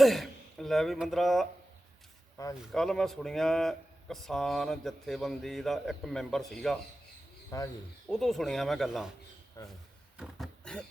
ਲੈ ਵੀ ਮੰਦਰਾ ਹਾਂਜੀ। ਕੱਲ ਮੈਂ ਸੁਣੀਆਂ ਕਿਸਾਨ ਜਥੇਬੰਦੀ ਦਾ ਇੱਕ ਮੈਂਬਰ ਸੀਗਾ। ਹਾਂਜੀ। ਉਹ ਤੋਂ ਸੁਣੀਆਂ ਮੈਂ ਗੱਲਾਂ।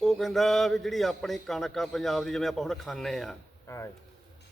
ਉਹ ਕਹਿੰਦਾ ਵੀ ਜਿਹੜੀ ਆਪਣੀ ਕਣਕ ਆ ਪੰਜਾਬ ਦੀ ਜਿਵੇਂ ਆਪਾਂ ਹੁਣ ਖਾਂਦੇ ਆ ਹਾਂਜੀ।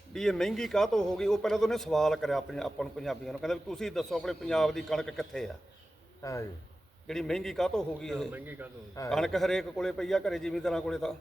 ਵੀ ਇਹ ਮਹਿੰਗੀ ਕਾਹ ਤੋਂ ਹੋ ਗਈ? ਉਹ ਪਹਿਲਾਂ ਤਾਂ ਉਹਨੇ ਸਵਾਲ ਕਰਿਆ ਆਪਣੇ ਆਪਾਂ ਨੂੰ ਪੰਜਾਬੀਆਂ ਨੂੰ। ਕਹਿੰਦਾ ਵੀ ਤੁਸੀਂ ਦੱਸੋ ਆਪਣੇ ਪੰਜਾਬ ਦੀ ਕਣਕ ਕਿੱਥੇ ਆ? ਹਾਂਜੀ। ਜਿਹੜੀ ਮਹਿੰਗੀ ਕਾਹ ਤੋਂ ਹੋ ਗਈ ਇਹ? ਮਹਿੰਗੀ ਕਾਹਤੋਂ ਹੋਈ? ਹਾਂਜੀ। ਕਣਕ ਹਰੇਕ ਕੋਲੇ ਪਈ ਆ ਘਰੇ ਜ਼ਿਮੀਂਦਾਰਾਂ ਕੋਲੇ ਤਾਂ।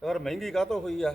ਪਰ ਮਹਿੰਗੀ ਕਾਹ ਤੋਂ ਹੋਈ ਆ?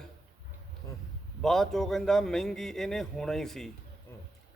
ਬਾਅਦ ਚੋਂ ਕਹਿੰਦਾ ਮਹਿੰਗੀ ਇਹਨੇ ਹੋਣਾ ਹੀ ਸੀ।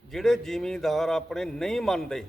ਜਿਹੜੇ ਜ਼ਿਮੀਂਦਾਰ ਆਪਣੇ ਨਹੀਂ ਮੰਨਦੇ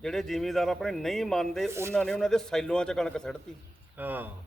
ਜਿਹੜੇ ਜ਼ਿਮੀਂਦਾਰ ਆਪਣੇ ਨਹੀਂ ਮੰਨਦੇ ਉਹਨਾਂ ਨੇ ਉਹਨਾਂ ਦੇ ਸੈਲੋਆਂ 'ਚ ਕਣਕ ਸੜਤੀ ਹਾਂ।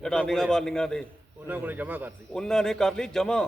ਅਡਾਨੀਆਂ ਵਾਲੀਆਂ ਦੇ। ਉਹਨਾਂ ਕੋਲੇ ਜਮਾ ਕਰਤੀ ਉਹਨਾਂ ਨੇ ਕਰ ਲਈ ਜਮਾ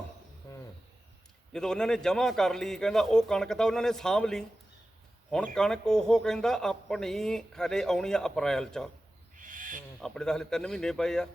ਜਦੋਂ ਉਹਨਾਂ ਨੇ ਜਮਾ ਕਰ ਲਈ ਕਹਿੰਦਾ ਉਹ ਕਣਕ ਤਾਂ ਉਹਨਾਂ ਨੇ ਸਾਂਭ ਲਈ। ਹੁਣ ਕਣਕ ਉਹ ਕਹਿੰਦਾ ਆਪਣੀ ਹਲੇ ਆਉਣੀ ਆ ਅਪ੍ਰੈਲ 'ਚ। ਆਪਣੇ ਤਾਂ ਹਲੇ 3 ਮਹੀਨੇ ਪਏ ਆ।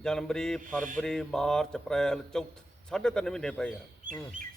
ਜਨਵਰੀ ਫਰਵਰੀ ਮਾਰਚ ਅਪ੍ਰੈਲ ਚੌਥ ਸਾਢੇ ਤਿੰਨ ਮਹੀਨੇ ਪਏ ਆ।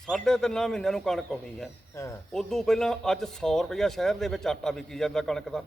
ਸਾਢੇ ਤਿੰਨਾਂ ਮਹੀਨਿਆਂ ਨੂੰ ਕਣਕ ਆਉਣੀ ਆ। ਹਾਂ। ਉਦੋਂ ਪਹਿਲਾਂ ਅੱਜ 100 ਰੁਪਇਆ ਸ਼ਹਿਰ ਦੇ ਵਿੱਚ ਆਟਾ ਵਿਕੀ ਜਾਂਦਾ ਕਣਕ ਦਾ।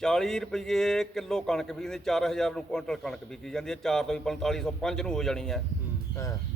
40 ਰੁਪਏ ਕਿਲੋ ਕਣਕ ਵਿਕਦੀ 4000 ਨੂੰ ਕੁਇੰਟਲ ਕਣਕ ਵਿਕੀ ਜਾਂਦੀ ਹੈ 4 ਤੋਂ ਵੀ 4505 ਨੂੰ ਹੋ ਜਾਣੀ ਹੈ।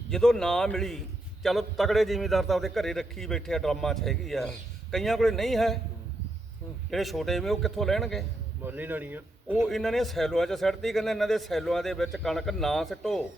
ਜਦੋਂ ਨਾ ਮਿਲੀ ਚਲੋ ਤਗੜੇ ਜ਼ਿਮੀਂਦਾਰ ਤਾਂ ਉਹਦੇ ਘਰੇ ਰੱਖੀ ਬੈਠੇ ਆ ਡਰਾਮਾ 'ਚ ਹੈਗੀ ਆ। ਕਈਆਂ ਕੋਲੇ ਨਹੀਂ ਹੈ। ਜਿਹੜੇ ਛੋਟੇ ਵੇ ਉਹ ਕਿੱਥੋਂ ਲੈਣਗੇ? ਲੈਣੀ ਆ। ਉਹ ਇਹਨਾਂ ਨੇ ਸੈਲੋਆਂ 'ਚ ਸੱਟਦੀ ਕਹਿੰਦੇ ਇਹਨਾਂ ਦੇ ਸੈਲੋਆਂ ਦੇ ਵਿੱਚ ਕਣਕ ਨਾ ਸਿੱਟੋ।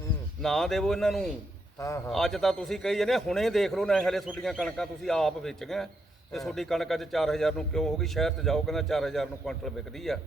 ਹੂੰ। ਨਾ ਦੇਵੋ ਇਹਨਾਂ ਨੂੰ। ਹਾਂ ਹਾਂ। ਅੱਜ ਤਾਂ ਤੁਸੀਂ ਕਹੀ ਜਾਂਦੇ ਹੁਣੇ ਦੇਖ ਲਓ ਨਾ ਹਲੇ ਤੁਹਾਡੀਆਂ ਕਣਕਾਂ ਤੁਸੀਂ ਆਪ ਵੇਚ ਗਏ ਤੇ ਤੁਹਾਡੀ ਕਣਕ ਅੱਜ 4000 ਨੂੰ ਕਿਉਂ ਹੋ ਗਈ? ਸ਼ਹਿਰ 'ਚ ਜਾਓ ਕਹਿੰਦਾ 4000 ਨੂੰ ਕੁਇੰਟਲ ਵਿਕਦੀ ਆ।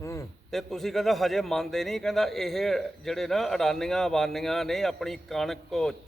ਹੂੰ। ਤੇ ਤੁਸੀਂ ਕਹਿੰਦਾ ਹਜੇ ਮੰਨਦੇ ਨਹੀਂ ਕਹਿੰਦਾ ਇਹ ਜਿਹੜੇ ਨਾ ਅਡਾਨੀਆਂ ਬਾਨੀਆਂ ਨੇ ਆਪਣੀ ਕਣਕ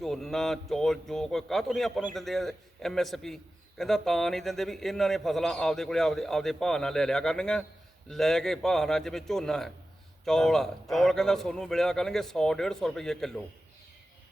ਝੋਨਾ ਚੌਲ ਜੋ ਕੋਈ ਕਾਹਤੋਂ ਨਹੀਂ ਆਪਾਂ ਨੂੰ ਦਿੰਦੇ ਐਮਐਸਪੀ ਕਹਿੰਦਾ ਤਾਂ ਨਹੀਂ ਦਿੰਦੇ ਵੀ ਇਹਨਾਂ ਨੇ ਫਸਲਾਂ ਆਪਦੇ ਕੋਲੇ ਆਪਦੇ ਆਪਦੇ ਭਾਅ ਨਾਲ ਲੈ ਲਿਆ ਕਰਨੀਆਂ। ਲੈ ਕੇ ਭਾਅ ਨਾਲ ਜਿਵੇਂ ਝੋਨਾ ਹੈ ਚੌਲ ਆ। ਚੌਲ ਕਹਿੰਦਾ ਸੋਨੂੰ ਮਿਲਿਆ ਕਰਨਗੇ 100 150 ਰੁਪਏ ਕਿਲੋ।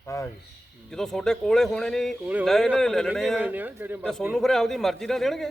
ਹਾਂਜੀ ਜਦੋਂ ਤੁਹਾਡੇ ਕੋਲੇ ਹੋਣੇ ਨਹੀਂ ਲੈ ਇਹਨਾਂ ਨੇ ਲੈ ਲੈਣੇ ਆ, ਆ ਜਿਹੜੇ ਤੇ ਸੋਨੂੰ ਫਿਰ ਆਪਦੀ ਮਰਜ਼ੀ ਨਾਲ ਦੇਣਗੇ।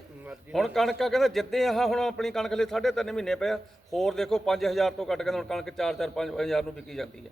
ਹੁਣ ਕਣਕਾਂ ਕਹਿੰਦਾ ਜਿੱਦੇ ਆਹ ਹੁਣ ਆਪਣੀ ਕਣਕ ਲਈ 3.5 ਮਹੀਨੇ ਪਿਆ ਹੋਰ ਦੇਖੋ 5000 ਤੋਂ ਘੱਟ ਕਹਿੰਦਾ ਹੁਣ ਕਣਕ 4-4 5000 ਨੂੰ ਵਿਕੀ ਜਾਂਦੀ ਹੈ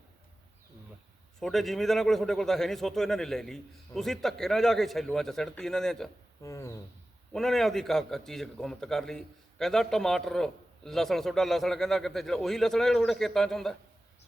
ਛੋਟੇ ਜ਼ਿਮੀਂਦਾਰਾਂ ਕੋਲੇ ਤੁਹਾਡੇ ਕੋਲ ਤਾਂ ਹੈ ਨਹੀਂ ਸੋਤੋ ਇਹਨਾਂ ਨੇ ਲੈ ਲਈ। ਤੁਸੀਂ ਧੱਕੇ ਨਾਲ ਜਾ ਕੇ ਛੈਲੂਆਂ 'ਚ ਸਿੱਟਤੀ ਇਹਨਾਂ ਦੇ 'ਚ। ਹੂੰ। ਉਹਨਾਂ ਨੇ ਆਪਦੀ ਕਾ- ਚੀਜ਼ ਗੁੰਮਤ ਕਰ ਲਈ। ਕਹਿੰਦਾ ਟਮਾਟਰ ਲਸਣ ਤੁਹਾਡਾ ਲਸਣ ਕਹਿੰਦਾ ਕਿਤੇ ਜਿਹੜਾ ਉਹੀ ਲਸਣ ਹੈ ਜਿਹੜਾ ਤੁਹਾਡੇ ਖੇਤਾਂ 'ਚ ਹੁੰਦਾ।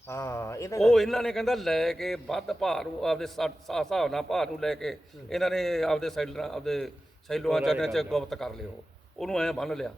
ਹਾਂ ਉਹ ਇਹਨਾਂ ਨੇ ਕਹਿੰਦਾ ਲੈ ਕੇ ਵੱਧ ਭਾਅ ਨੂੰ ਆਪਦੇ ਹਿਸਾਬ ਨਾਲ ਭਾਅ ਨੂੰ ਲੈ ਕੇ ਇਹਨਾਂ ਨੇ ਆਪਦੇ ਸੈਲਰਾਂ ਆਪਦੇ ਸੈਲੋਆਂ ਚਾਟਾਂ 'ਚ ਗੁਪਤ ਕਰ ਲਿਓ ਉਹਨੂੰ ਐਂ ਬੰਨ ਲਿਆ।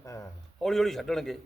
ਹੌਲੀ ਹੌਲੀ ਛੱਡਣਗੇ।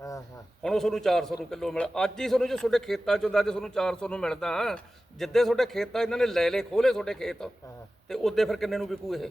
ਹਾਂ ਹਾਂ। ਹੁਣ ਉਹ ਤੁਹਾਨੂੰ 400 ਨੂੰ ਕਿਲੋ ਮਿਲ ਅੱਜ ਹੀ ਤੁਹਾਨੂੰ ਜੇ ਤੁਹਾਡੇ ਖੇਤਾਂ 'ਚ ਅੱਜ ਤੁਹਾਨੂੰ 400 ਨੂੰ ਮਿਲਦਾ। ਜਿੱਦੇ ਤੁਹਾਡੇ ਖੇਤਾਂ ਇਹਨਾਂ ਨੇ ਲੈ ਲੈ ਖੋਲੇ ਤੁਹਾਡੇ ਖੇਤ ਹਾਂ ਤੇ ਉਹਦੇ ਫਿਰ ਕਿੰਨੇ ਨੂੰ ਵਿਕੂ ਇਹ?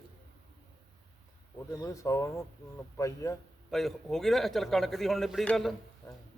ਉਹਦੇ ਮੈਨੂੰ 100 ਨੂੰ ਪਈ ਆ। ਭਾਈ ਹੋ ਗਈ ਨਾ ਚਲ ਕਣਕ ਦੀ ਹੁਣ ਨਿਬੜੀ ਗੱਲ।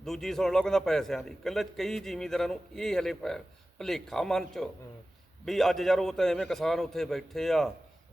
ਦੂਜੀ ਸੁਣ ਲਓ ਕਹਿੰਦਾ ਪੈਸਿਆਂ ਦੀ। ਕਹਿੰਦਾ ਕਈ ਜ਼ਿਮੀਂਦਾਰਾਂ ਨੂੰ ਇਹ ਹਲੇ ਭੁਲੇਖਾ ਮਨ ਚ। ਵੀ ਅੱਜ ਯਾਰ ਉਹ ਤਾਂ ਐਵੇਂ ਕਿਸਾਨ ਉੱਥੇ ਬੈਠੇ ਆ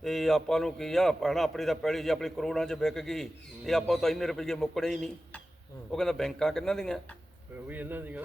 ਤੇ ਆਪਾਂ ਨੂੰ ਕੀ ਆ ਪੈਣਾ ਆਪਣੀ ਤਾਂ ਪੈਲੀ ਜੇ ਆਪਣੀ ਕਰੋੜਾਂ ਚ ਵਿਕ ਗਈ ਤੇ ਆਪਾਂ ਤਾਂ ਇੰਨੇ ਰੁਪਏ ਮੁੱਕਣੇ ਹੀ ਨਹੀਂ। ਉਹ ਕਹਿੰਦਾ ਬੈਂਕਾਂ ਕਿੰਨਾਂ ਦੀਆਂ? ਉਹ ਵੀ ਇਹਨਾਂ ਦੀਆਂ।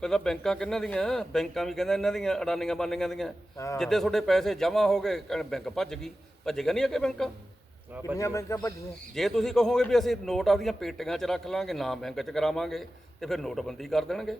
ਕਹਿੰਦਾ ਬੈਂਕਾਂ ਕਿੰਨਾਂ ਦੀਆਂ? ਬੈਂਕਾਂ ਵੀ ਕਹਿੰਦਾ ਇਹਨਾਂ ਦੀਆਂ ਅਡਾਨੀਆਂ ਬਾਨੀਆਂ ਦੀਆਂ। ਜਿੱਦੇ ਤੁਹਾਡੇ ਪੈਸੇ ਜਮ੍ਹਾਂ ਹੋ ਗਏ ਕਹਿੰਦਾ ਬੈਂਕ ਭੱਜ ਗਈ। ਭੱਜੇਗਾ ਨਹੀਂ ਅੱਗੇ ਬੈਂਕਾਂ? ਕਿੰਨੀਆਂ ਬੈਂਕਾਂ ਭੱਜੀਆਂ? ਜੇ ਤੁਸੀਂ ਕਹੋਗੇ ਵੀ ਅਸੀਂ ਨੋਟ ਆਪਦੀਆਂ ਪੇਟੀਆਂ 'ਚ ਰੱਖ ਲਾਂਗੇ ਨਾ ਬੈਂਕ 'ਚ ਕਰਾਵਾਂਗੇ ਤੇ ਫਿਰ ਨੋਟਬੰਦੀ ਕਰ ਦੇਣਗੇ।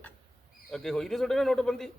ਅੱਗੇ ਹੋਈ ਨਹੀਂ ਤੁਹਾਡੇ ਨਾਲ ਨੋਟਬੰਦੀ?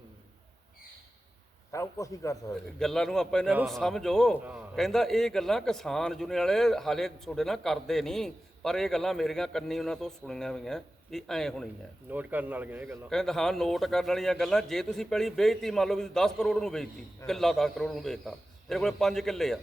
ਸਭ ਕੁਝ ਹੀ ਕਰ ਸਕਦੇ। ਗੱਲਾਂ ਨੂੰ ਆਪਾਂ ਇਹਨਾਂ ਨੂੰ ਸਮਝੋ। ਕਹਿੰਦਾ ਇਹ ਗੱਲਾਂ ਕਿਸਾਨ ਜੁਨੇ ਵਾਲੇ ਹਾਲੇ ਤੁਹਾਡੇ ਨਾਲ ਕਰਦੇ ਨਹੀਂ। ਪਰ ਇਹ ਗੱਲਾਂ ਮੇਰੀਆਂ ਕੰਨੀ ਉਹਨਾਂ ਤੋਂ ਸੁਣੀਆਂ ਹੋਈਆਂ ਵੀ ਐ ਹੋਣੀ ਹੈ ਨੋਟ ਕਰਨ ਵਾਲੀਆਂ ਇਹ ਗੱਲਾਂ। ਕਹਿੰਦਾ ਹਾਂ ਨੋਟ ਕਰਨ ਵਾਲੀਆਂ ਗੱਲਾਂ ਜੇ ਤੁਸੀਂ ਪਹਿਲੀ ਵੇਚਤੀ ਮੰਨ ਲਓ ਵੀ 10 ਕਰੋੜ ਨੂੰ ਵੇਚਤੀ ਕਿੱਲਾ 10 ਕਰੋੜ ਨੂੰ ਵੇਚਤਾ ਤੇਰੇ ਕੋਲੇ 5 ਕਿੱਲੇ ਆ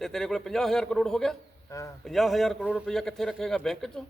ਤੇ ਤੇਰੇ ਕੋਲੇ 50000 ਕਰੋੜ ਹੋ ਗਿਆ। ਹਾਂ। 50000 ਕਰੋੜ ਰੁਪਈਆ ਕਿੱਥੇ ਰੱਖੇਗਾ ਬੈਂਕ 'ਚ?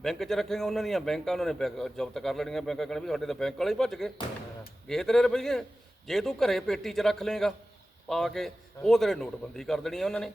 ਬੈਂਕ 'ਚ ਰੱਖੇਗਾ ਉਹਨਾਂ ਦੀਆਂ ਬੈਂਕਾਂ ਉਹਨਾਂ ਨੇ ਜ਼ਬਤ ਕਰ ਲੈਣੀਆਂ ਬੈਂਕਾਂ ਕਹਿੰਦੇ ਵੀ ਸਾਡੇ ਤਾਂ ਬੈਂਕ ਵਾਲੇ ਹੀ ਭੱਜ ਗਏ। ਗਏ ਤੇਰੇ ਰੁਪਈਏ। ਜੇ ਤੂੰ ਘਰੇ ਪੇਟੀ 'ਚ ਰੱਖ ਲੇਗਾ ਪਾ ਕੇ ਉਹ ਤੇਰੇ ਨੋਟਬੰਦੀ ਕਰ ਦੇਣੀ ਆ ਉਹਨਾਂ ਨੇ।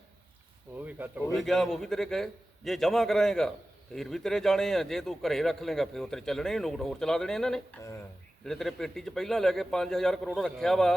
ਉਹ ਵੀ ਖਤਮ ਉਹ ਵੀ ਗਿਆ ਉਹ ਵੀ ਤੇਰੇ ਗਏ। ਜੇ ਜਮਾ ਕਰਾਏਗਾ ਫਿਰ ਵੀ ਤੇਰੇ ਜਾਣੇ ਆ। ਜੇ ਤੂੰ ਘਰੇ ਰੱਖ ਲੇਗਾ ਫਿਰ ਉਹ ਤੇਰੇ ਚੱਲਣੇ ਨੋਟ ਹੋਰ ਚਲਾ ਦੇਣੇ ਇਹਨਾਂ ਨੇ। ਜਿਹੜੇ ਤੇਰੇ ਪੇਟੀ 'ਚ ਪਹਿਲਾਂ ਲੈ ਕੇ 5000 ਕਰੋੜ ਰੱਖਿਆ ਵਾ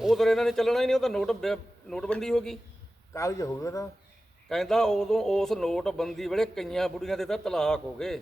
ਉਹ ਤੇਰੇ ਇਹਨਾਂ ਨੇ ਚੱਲਣਾ ਹੀ ਨਹੀਂ ਉਹ ਤਾਂ ਨੋਟ ਨੋਟਬੰਦੀ ਹੋ ਗਈ। ਕਾਗਜ਼ ਹੋ ਗਿਆ ਤਾਂ। ਕਹਿੰਦਾ ਉਦੋਂ ਉਸ ਨੋਟਬੰਦੀ ਵੇਲੇ ਕਈਆਂ ਬੁੜੀਆਂ ਦੇ ਤਾਂ ਤਲਾਕ ਹੋ ਗਏ।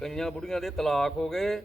ਕਈਆਂ ਬੁੜੀਆਂ ਦੇ ਤਲਾਕ ਹੋ ਗਏ।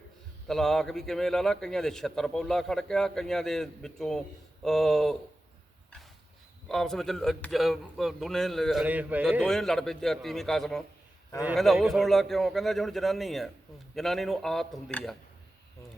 ਤਲਾਕ ਵੀ ਕਿਵੇਂ ਲਾ ਲਾ ਕਈਆਂ ਦੇ ਛੱਤਰ ਪੌਲਾ ਖੜਕਿਆ ਕਈਆਂ ਦੇ ਵਿੱਚੋਂ ਆਪਸ ਵਿੱਚ ਲ- ਜ- ਅ, ਦੋਨੇ ਲ- ਦੋਵੇਂ ਲੜ ਪਏ ਜ- ਤੀਵੀਂ ਕਾਸਮ। ਕਹਿੰਦਾ ਉਹ ਸੁਣ ਲਾ ਕਿਉਂ? ਕਹਿੰਦਾ ਜੇ ਹੁਣ ਜਨਾਨੀ ਹੈ ਜਨਾਨੀ ਨੂੰ ਆਦਤ ਹੁੰਦੀ ਆ।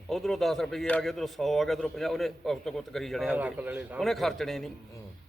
ਉਧਰੋਂ 10 ਰੁਪਏ ਆ ਗਏ ਉਧਰੋਂ 100 ਆ ਗਏ ਉਧਰੋਂ 50 ਉਹਨੇ ਉਕਤ ਕੁੱਤ ਕਰੀ ਜਾਣੇ ਆਪਦੇ। ਉਹਨੇ ਖਰਚਣੇ ਨਹੀਂ।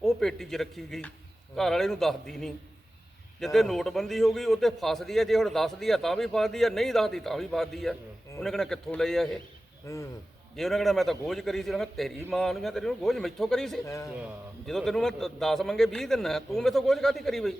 ਉਹ ਪੇਟੀ 'ਚ ਰੱਖੀ ਗਈ ਘਰ ਵਾਲੇ ਨੂੰ ਦੱਸਦੀ ਨਹੀਂ। ਜਿੱਦੇ ਨੋਟਬੰਦੀ ਹੋ ਗਈ ਉੱਤੇ ਫਸਦੀ ਹੈ ਜੇ ਹੁਣ ਦੱਸਦੀ ਹੈ ਤਾਂ ਵੀ ਫਸਦੀ ਹੈ ਨਹੀਂ ਦੱਸਦੀ ਤਾਂ ਵੀ ਫਸਦੀ ਹੈ। ਉਹਨੇ ਕਹਿਣਾ ਕਿੱਥੋਂ ਲਏ ਆ ਇਹ? ਹੂੰ। ਜੇ ਉਹਨੇ ਕਹਿਣਾ ਮੈਂ ਤਾਂ ਗੋਝ ਕਰੀ ਸੀ ਉਹਨਾਂ ਕਿਹਾ ਤੇਰੀ ਮਾਂ ਨੂੰ ਜਾਂ ਤੇਰੀ ਨੂੰ ਗੋਝ ਮੈਥੋਂ ਕਰੀ ਸੀ। ਜਦੋਂ ਤੈਨੂੰ ਮੈਂ 10 ਮੰਗੇ 20 ਦਿਨਾ ਤੂੰ ਮੈਥੋਂ ਗੋਝ ਕਾਦੀ ਕਰੀ ਬਈ?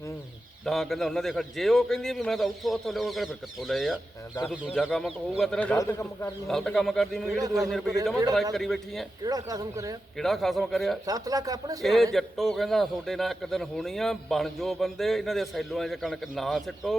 ਹੂੰ। ਤਾਂ ਕਹਿੰਦਾ ਉਹਨਾਂ ਦੇ ਜੇ ਉਹ ਕਹਿੰਦੀ ਵੀ ਮੈਂ ਤਾਂ ਉੱਥੋਂ ਉੱਥੋਂ ਲਿਓ ਕਰ ਫਿਰ ਕਿੱਥੋਂ ਲਏ ਆ? ਤੇ ਤੂੰ ਦੂਜਾ ਕੰਮ ਹੋਊਗਾ ਤੇਰਾ ਗਲਤ ਕੰਮ ਕਰਦੀ ਗਲਤ ਕੰਮ ਕਰਦੀ ਮੈਂ ਜਿਹੜੀ 2000 ਰੁਪਏ ਜਮਾ ਕਰਾ ਕੇ ਕਰੀ ਬੈਠੀ ਐ? ਕਿਹੜਾ ਕਸਮ ਕਰਿਆ? ਕਿਹੜਾ ਖਾਸਮ ਕਰਿਆ? 7 ਲੱਖ ਆਪਣੇ ਸਿਰ ਇਹ ਜੱਟੋ ਕਹਿੰਦਾ ਤੁਹਾਡੇ ਨਾਲ ਇੱਕ ਦਿਨ ਹੋਣੀ ਆ ਬਣ ਜੋ ਬੰਦੇ ਇਹਨਾਂ ਦੇ ਸੈਲੋਆਂ 'ਚ ਕਣਕ ਨਾ ਸਿੱਟੋ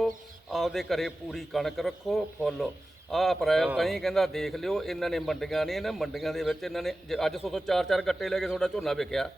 ਆਪਦੇ ਘਰੇ ਪੂਰੀ ਕਣਕ ਰੱਖੋ ਫੁੱਲ। ਆ ਅਪ੍ਰੈਲ ਤਾਈਂ ਕਹਿੰਦਾ ਦੇਖ ਲਿਓ ਇਹਨਾਂ ਨੇ ਮੰਡੀਆਂ ਨੇ ਇਹਨਾਂ ਮੰਡੀਆਂ ਦੇ ਵਿੱਚ ਇਹਨਾਂ ਨੇ ਜੇ ਅੱਜ ਸੋਚੋ ਚਾਰ ਚਾਰ ਗੱਟੇ ਲੈ ਕੇ ਤੁਹਾਡਾ ਝੋਨਾ ਵਿਕਿਆ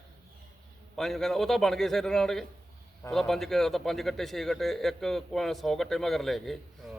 ਪੰਜ ਕਹਿੰਦਾ ਉਹ ਤਾਂ ਬਣ ਗਏ ਸੈਲਰ ਨਾਲ ਕੇ। ਉਹਦਾ ਪੰਜ ਤਾਂ ਪੰਜ ਗੱਟੇ ਛੇ ਗੱਟੇ ਇੱਕ 100 ਗੱਟੇ ਮਗਰ ਲੈ ਗਏ।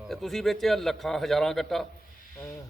ਤੇ ਤੁਸੀਂ ਵੇਚਿਆ ਲੱਖਾਂ ਹਜ਼ਾਰਾਂ ਗੱਟਾ।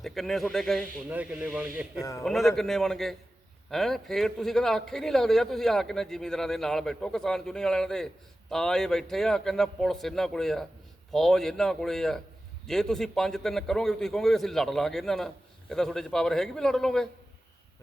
ਤੇ ਕਿੰਨੇ ਤੁਹਾਡੇ ਗਏ? ਉਹਨਾਂ ਦੇ ਕਿੰਨੇ ਬਣ ਗਏ? ਉਹਨਾਂ ਦੇ ਕਿੰਨੇ ਬਣ ਗਏ? ਹੈ? ਫੇਰ ਤੁਸੀਂ ਕਹਿੰਦਾ ਆਖੇ ਨਹੀਂ ਲੱਗਦੇ ਯਾਰ ਤੁਸੀਂ ਆ ਕੇ ਨਾ ਜ਼ਿਮੀਂਦਾਰਾਂ ਦੇ ਨਾਲ ਬੈਠੋ ਕਿਸਾਨ ਚੁਣੀ ਵਾਲਿਆਂ ਦੇ। ਤਾਂ ਇਹ ਬੈਠੇ ਆ ਕਹਿੰਦਾ ਪੁਲਿਸ ਇਹਨਾਂ ਕੋਲੇ ਆ ਫੌਜ ਇਹਨਾਂ ਕੋਲੇ ਆ। ਜੇ ਤੁਸੀਂ ਪੰਜ ਤਿੰਨ ਕਰੋਗੇ ਤੁਸੀਂ ਕਹੋਗੇ ਅਸੀਂ ਲੜ ਲਾਂਗੇ ਇਹਨਾਂ ਨਾਲ ਇਹਦਾ ਤੁਹਾਡੇ ਚ ਪਾਵਰ ਹੈਗੀ ਵੀ ਲੜ ਲਓਗੇ?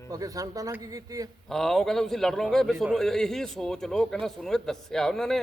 ਬਾਕੀ ਸੰਤਾਂ ਨਾਲ ਕੀ ਕੀਤੀ ਹੈ? ਹਾਂ ਉਹ ਕਹਿੰਦਾ ਤੁਸੀਂ ਲੜ ਲਓਗੇ ਵੀ ਤੁਹਾਨੂੰ ਇਹ- ਇਹੀ ਸੋਚ ਲਓ ਕਹਿੰਦਾ ਤੁਹਾਨੂੰ ਇਹ ਦੱਸਿਆ ਉਹਨਾਂ ਨੇ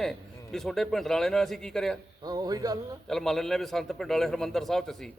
ਵੀ ਤੁਹਾਡੇ ਪਿੰਡ ਵਾਲੇ ਨਾਲ ਅਸੀਂ ਕੀ ਕਰਿਆ? ਹਾਂ ਉਹੀ ਗੱਲ ਨਾ ਚਲ ਮੰਨ ਹਾਂ ਵੀ ਸੰਤ ਪਿੰਡ ਵਾਲੇ ਹਰਮੰਦਰ ਸਾਹਿਬ ਚ ਸੀ।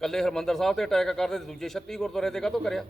ਕੱਲੇ ਹਰਮੰਦਰ ਸਾਹਿਬ ਤੇ ਅਟੈਕ ਕਰਦੇ ਤੇ ਦੂਜੇ 36 ਗੁਰਦੁਆਰੇ ਤੇ ਕਾਹਤੋਂ ਕਰਿਆ?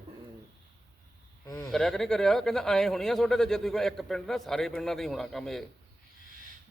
ਕਰਿਆ ਕਿ ਨਹੀਂ ਕਰਿਆ? ਕਹਿੰਦਾ ਐ ਹੋਣੀ ਆ ਤੁਹਾਡੇ ਤੇ ਜੇ ਤੁਸੀਂ ਇੱਕ ਪਿੰਡ ਨਾ ਸਾਰੇ ਪਿੰਡਾਂ ਤੇ ਹੀ ਹੋਣਾ ਕੰਮ ਇਹ।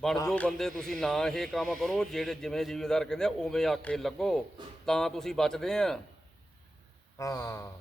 ਬਣ ਜੋ ਬੰਦੇ ਤੁਸੀਂ ਨਾ ਇਹ ਕੰਮ ਕਰੋ ਜਿਹੜੇ ਜਿਵੇਂ ਜ਼ਿਮੀਦਾਰ ਕਹਿੰਦੇ ਆ ਉਵੇਂ ਆਕੇ ਲੱਗੋ ਤਾਂ ਤੁਸੀਂ ਬਚਦੇ ਆ। ਹਾਂ।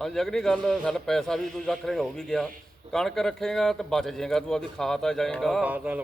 ਹਾਂ ਜਗਨੀ ਗੱਲ ਸਾਡਾ ਪੈਸਾ ਵੀ ਤੂੰ ਰੱਖ ਲੇਗਾ ਉਹ ਵੀ ਗਿਆ। ਕਣਕ ਰੱਖੇਗਾ ਤੇ ਬਚ ਜਾਏਗਾ ਤੂੰ ਆਪਦੀ ਖਾਦ ਆ ਜਾਏਗਾ।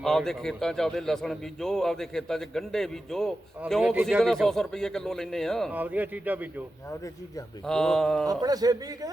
ਆਪਦੇ ਖੇਤਾਂ 'ਚ ਆਪਦੇ ਲਸਣ ਬੀਜੋ ਆਪਦੇ ਖੇਤਾਂ 'ਚ ਗੰਢੇ ਬੀਜੋ। ਕਿਉਂ? ਤੁਸੀਂ ਕਹਿੰਦਾ 100 100 ਰੁਪਏ ਕਿਲੋ ਲੈਨੇ ਆ। ਆਪਦੀਆਂ ਚੀਜ਼ਾਂ ਬੀਜੋ। ਉਹਦੇ ਚੀਜ਼ਾਂ ਵੀ ਹਾਂ। ਆਪਣੇ ਸੇਬੀ ਕੇ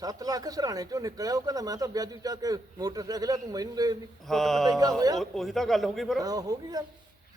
7 ਲੱਖ ਸਰਾਣੇ ਚੋਂ ਨਿਕਲਿਆ ਉਹ ਕਹਿੰਦਾ ਮੈਂ ਤਾਂ ਵਿਆਜੀ ਚਾ ਕੇ ਮੋਟਰਸਾਈਕਲ ਆ ਤੂੰ ਮੈਨੂੰ ਦੇ ਦੀ। ਹਾਂ ਉਹ- ਤਾਂ ਗੱਲ ਹੋ ਗਈ ਫਿਰ। ਹਾਂ ਹੋ ਗਈ ਗੱਲ।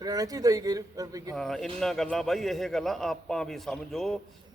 ਸਰਾਣੇ ਚ ਹੀ ਦਈ ਰੁਪਈਏ ਹਾਂ ਇੰਨਾ ਗੱਲਾਂ ਬਾਈ ਇਹ ਗੱਲਾਂ ਆਪਾਂ ਵੀ ਸਮਝੋ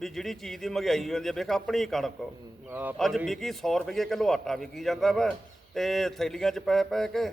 ਵੀ ਜਿਹੜੀ ਚੀਜ਼ ਦੀ ਮਹਿੰਗਾਈ ਹੋ ਜਾਂਦੀ ਹੈ ਵੇਖ ਆਪਣੀ ਕਣਕ। ਅੱਜ ਵਿਕੀ 100 ਰੁਪਏ ਕਿਲੋ ਆਟਾ ਵਿਕੀ ਜਾਂਦਾ ਵਾ ਤੇ ਥੈਲੀਆਂ 'ਚ ਪੈ ਪੈ ਕੇ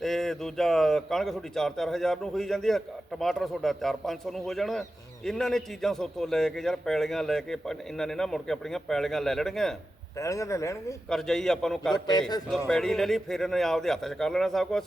ਤੇ ਦੂਜਾ ਕਣਕ ਤੁਹਾਡੀ 4-4 ਹਜ਼ਾਰ ਨੂੰ ਹੋਈ ਜਾਂਦੀ ਹੈ ਟਮਾਟਰ ਤੁਹਾਡਾ 4-500 ਨੂੰ ਹੋ ਜਾਣਾ। ਇਹਨਾਂ ਨੇ ਚੀਜ਼ਾਂ ਸੋਤੋਂ ਲੈ ਕੇ ਯਾਰ ਪੈਲੀਆਂ ਲੈ ਕੇ ਇਹਨਾਂ ਨੇ ਨਾ ਮੁੜ ਕੇ ਆਪਣੀਆਂ ਪੈਲੀਆਂ ਲੈ ਲੈਣੀਆਂ। ਪੈਣਗੇ ਤਾਂ ਲੈਣਗੇ। ਕਰਜਾਈ ਆਪਾਂ ਨੂੰ ਕਰਕੇ ਜਦੋਂ ਪੈੜੀ ਲੈ ਲਈ ਫਿਰ ਇਹਨੇ ਆਪਦੇ ਹੱਥ 'ਚ ਕਰ ਲੈਣਾ ਸਭ ਕੁਝ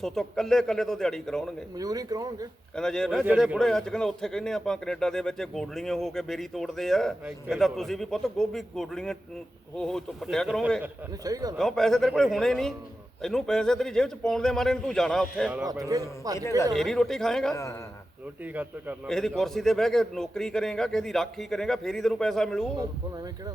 ਸੋਤੋਂ ਕੱਲੇ ਕੱਲੇ ਤੋਂ ਦਿਹਾੜੀ ਕਰਾਉਣਗੇ। ਮਜ਼ਦੂਰੀ ਕਰਾਉਣਗੇ। ਕਹਿੰਦਾ ਜੇ ਨਾ ਜਿਹੜੇ ਬੁੜੇ ਅੱਜ ਕਹਿੰਦਾ ਉੱਥੇ ਕਹਿੰਦੇ ਆਪਾਂ ਕੈਨੇਡਾ ਦੇ ਵਿੱਚ ਗੋਡਲੀਆਂ ਹੋ ਕੇ ਬੇਰੀ ਤੋੜਦੇ ਆ। ਕਹਿੰਦਾ ਤੁਸੀਂ ਵੀ ਪੁੱਤ ਗੋਭੀ ਗੋਡਲੀਆਂ ਹੋ ਹੋ ਤੋਂ ਪੱਟਿਆ ਕਰੋਗੇ ਨਹੀਂ ਸਹੀ ਗੱਲ ਕਿਉਂ? ਪੈਸੇ ਤੇਰੇ ਕੋਲੇ ਹੋਣੇ ਨਹੀਂ। ਤੈਨੂੰ ਪੈਸੇ ਤੇਰੀ ਜੇਬ 'ਚ ਪਾਉਣ ਦੇ ਮਾਰੇ ਨੂੰ ਤੂੰ ਜਾਣਾ ਉੱਥੇ। ਹੀ ਰੋਟੀ ਖਾਏਗਾ। ਰੋਟੀ ਖਾਤਰ ਕਰਨਾ ਕਿਸੇ ਦੀ ਕੁਰਸੀ ਤੇ ਬਹਿ ਕੇ ਨੌਕਰੀ ਕਰੇਗਾ ਕਿਸੇ ਦੀ ਰਾਖੀ ਕਰੇਗਾ ਫੇਰ ਹੀ ਤੈਨੂੰ ਪੈਸਾ ਮਿਲੂ?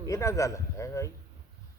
ਇਹ ਤਾਂ ਗੱਲ ਹੈਗਾ ਜੀ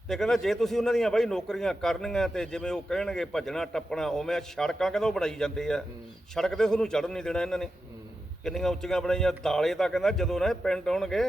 ਤੇ ਕਹਿੰਦਾ ਜੇ ਤੁਸੀਂ ਉਹਨਾਂ ਦੀਆਂ ਬਾਈ ਨੌਕਰੀਆਂ ਕਰਨੀਆਂ ਤੇ ਜਿਵੇਂ ਉਹ ਕਹਿਣਗੇ ਭੱਜਣਾ ਟੱਪਣਾ ਉਵੇਂ ਸੜਕਾਂ ਕਹਿੰਦਾ ਉਹ ਬਣਾਈ ਜਾਂਦੇ ਆ? ਸੜਕ ਤੇ ਤੁਹਾਨੂੰ ਚੜਨ ਨਹੀਂ ਦੇਣਾ ਇਹਨਾਂ ਨੇ। ਕਿੰਨੀਆਂ ਉੱਚੀਆਂ ਬਣਾਈਆਂ? ਦਾਲੇ ਤਾਂ ਕਹਿੰਦਾ ਜਦੋਂ ਨਾ ਪਿੰਡ ਆਉਣਗੇ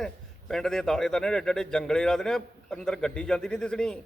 ਪਿੰਡ ਦੇ ਦਾਲੇ ਤਾਂ ਨੇ ਏਡੇ ਏਡੇ ਜੰਗਲੇ ਲਾ ਦੇਣੇ ਆ, ਅੰਦਰ ਗੱਡੀ ਜਾਂਦੀ ਨਹੀਂ ਦਿਸਣੀ।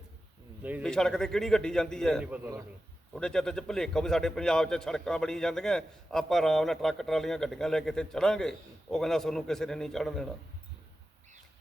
ਨਹੀਂ ਵੀ ਸੜਕ ਤੇ ਕਿਹੜੀ ਗੱਡੀ ਜਾਂਦੀ ਹੈ? ਨਹੀਂ ਪਤਾ ਲੱਗਣਾ ਉਹਦੇ ਚਿੱਤ 'ਚ ਭੁਲੇਖਾ ਵੀ ਸਾਡੇ ਪੰਜਾਬ 'ਚ ਸੜਕਾਂ ਬਣੀ ਜਾਂਦੀਆਂ ਆਪਾਂ ਆਰਾਮ ਨਾਲ ਟਰੱਕ ਟਰਾਲੀਆਂ ਗੱਡੀਆਂ ਲੈ ਕੇ ਇੱਥੇ ਚੜਾਂਗੇ। ਉਹ ਕਹਿੰਦਾ ਤੁਹਾਨੂੰ ਕਿਸੇ ਨੇ ਨਹੀਂ ਚੜਨ ਦੇਣਾ।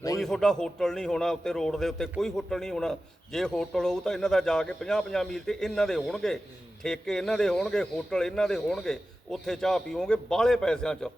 ਕੋਈ ਤੁਹਾਡਾ ਹੋਟਲ ਨਹੀਂ ਹੋਣਾ ਉੱਤੇ ਰੋਡ ਦੇ ਉੱਤੇ ਕੋਈ ਹੋਟਲ ਨਹੀਂ ਹੋਣਾ। ਜੇ ਹੋਟਲ ਹੋਊ ਤਾਂ ਇਹਨਾਂ ਦਾ ਜਾ ਕੇ 50 50 ਮੀਲ ਤੇ ਇਹਨਾਂ ਦੇ ਹੋਣਗੇ। ਠੇਕੇ ਇਹਨਾਂ ਦੇ ਹੋਣਗੇ ਹੋਟਲ ਇਹਨਾਂ ਦੇ ਹੋਣਗੇ। ਉੱਥੇ ਚਾਹ ਪੀਓਗੇ ਬਾਹਲੇ ਪੈਸਿਆਂ 'ਚ।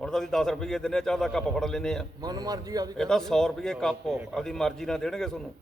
ਹੁਣ ਤਾਂ ਅਸੀਂ 10 ਰੁਪਏ ਦਿੰਨੇ ਚਾਹ ਦਾ ਕੱਪ ਫੜ ਲੈਨੇ ਆ ਮਨ ਮਰਜ਼ੀ ਆਪਦੀ ਇਹ ਤਾਂ 100 ਰੁਪਏ ਕੱਪ ਆਪਦੀ ਮਰਜ਼ੀ ਨਾਲ ਦੇਣਗੇ ਤੁਹਾਨੂੰ।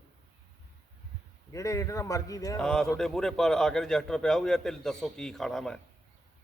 ਜਿਹੜੇ ਰੇਟ ਨਾਲ ਮਰਜ਼ੀ ਦੇਣ। ਹਾਂ ਤੁਹਾਡੇ ਮੂਹਰੇ ਪਰ ਆ ਕੇ ਰਜਿਸਟਰ ਪਿਆ ਹੋਇਆ ਤੇ ਦੱਸੋ ਕੀ ਖਾਣਾ ਮੈਂ।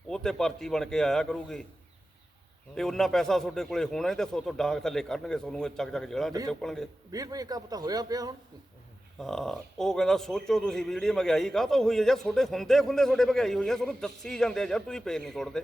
ਉਹ ਤੇ ਪਰਚੀ ਬਣ ਕੇ ਆਇਆ ਕਰੂਗੀ। ਤੇ ਉਹਨਾਂ ਪੈਸਾ ਤੁਹਾਡੇ ਕੋਲੇ ਹੋਣਾ ਤੇ ਸੋ ਤੋਂ ਡਾਂਗ ਥੱਲੇ ਕਰਨਗੇ ਤੁਹਾਨੂੰ ਇਹ ਚੱਕ ਚੱਕ ਜੇਲ੍ਹਾਂ ਤੇ ਚੁੱਕਣਗੇ। 20 ਰੁਪਏ ਕੱਪ ਤਾਂ ਹੋਇਆ ਪਿਆ ਹੁਣ। ਹਾਂ ਉਹ ਕਹਿੰਦਾ ਸੋਚੋ ਤੁਸੀਂ ਵੀ ਜਿਹੜੀ ਮਹਿੰਗਾਈ ਕਾਹ ਤੋਂ ਹੋਈ ਹੈ ਯਾਰ ਤੁਹਾਡੇ ਹੁੰਦੇ ਹੁੰਦੇ ਤੁਹਾਡੇ ਮਹਿੰਗਾਈ ਹੋਈ ਹੈ ਤੁਹਾਨੂੰ ਦੱਸੀ ਜਾਂਦੇ ਆ ਯਾਰ ਤੁਸੀਂ ਪੇਰ ਨਹੀਂ ਛੋੜਦੇ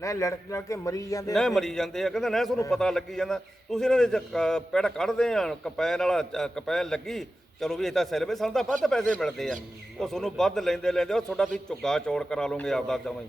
ਨਾ ਲੜ ਲੜ ਕੇ ਮਰੀ ਜਾਂਦੇ ਨਾ ਮਰੀ ਜਾਂਦੇ ਆ ਕਹਿੰਦਾ ਨਾ ਤੁਹਾਨੂੰ ਪਤਾ ਲੱਗੀ ਜਾਂਦਾ। ਤੁਸੀਂ ਇਹਨਾਂ ਦੇ ਕ- ਪੈੜ ਕੱਢਦੇ ਆ ਕਪੈਨ ਵਾਲਾ ਕਪੈਨ ਲੱਗੀ ਚਲੋ ਵੀ ਇਹ ਤਾਂ ਸੈਲਵੇ ਸਾਨੂੰ ਤਾਂ ਵੱਧ ਪੈਸੇ ਮਿਲਦੇ ਆ। ਉਹ ਤੁਹਾਨੂੰ ਵੱਧ ਲੈਂਦੇ ਲੈਂਦੇ ਉਹ ਤੁਹਾਡਾ ਤੁਸੀਂ ਝੁੱਗਾ ਚੌੜ ਕਰਾ ਲਓਗੇ ਆਪਦਾ ਜਮਾਂ ਹੀ।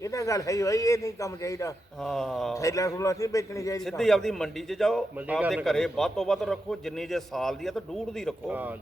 ਇਹ ਤਾਂ ਗੱਲ ਹੈ ਹੀ ਭਾਈ ਇਹ ਨਹੀਂ ਕੰਮ ਚਾਹੀਦਾ। ਹਾਂ। ਥੈਲਾ ਖੁੱਲਾ ਸੀ ਵੇਚਣੀ ਚਾਹੀਦੀ ਸਿੱਧੀ ਆਪਦੀ ਮੰਡੀ 'ਚ ਜਾਓ ਆਪਦੇ ਘਰੇ ਵੱਧ ਤੋਂ ਵੱਧ ਰੱਖੋ ਜਿੰਨੀ ਜੇ ਸਾਲ ਦੀ ਆ ਤਾਂ ਡੂਢ ਦੀ ਰੱਖੋ। ਹਾਂ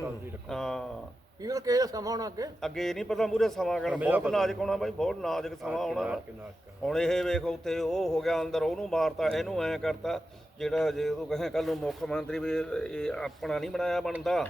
ਸਾਲ ਦੀ ਰੱਖੋ। ਹਾਂ। ਇਹ ਤਾਂ ਕਿਹੜਾ ਸਮਾਂ ਹੋਣਾ ਅੱਗੇ? ਅੱਗੇ ਨਹੀਂ ਪਤਾ ਮੂਰੇ ਸਮਾਂ ਕਹਿਣਾ ਬਹੁਤ ਨਾਜ਼ੁਕ ਹੋਣਾ ਬਾਈ ਬਹੁਤ ਨਾਜ਼ੁਕ ਸਮਾਂ ਕਰ ਹੁਣ। ਇਹ ਵੇਖ ਉੱਥੇ ਉਹ ਹੋ ਗਿਆ ਅੰਦਰ ਉਹਨੂੰ ਮਾਰਤਾ ਇਹਨੂੰ ਐ ਕਰਤਾ ਜਿਹੜਾ ਜੇ ਉਹ ਕਹੇ ਕੱਲ ਨੂੰ ਮੁੱਖ ਮੰਤਰੀ ਵੀ ਇਹ ਆਪਣਾ ਨਹੀਂ ਬਣਾਇਆ ਬਣਦਾ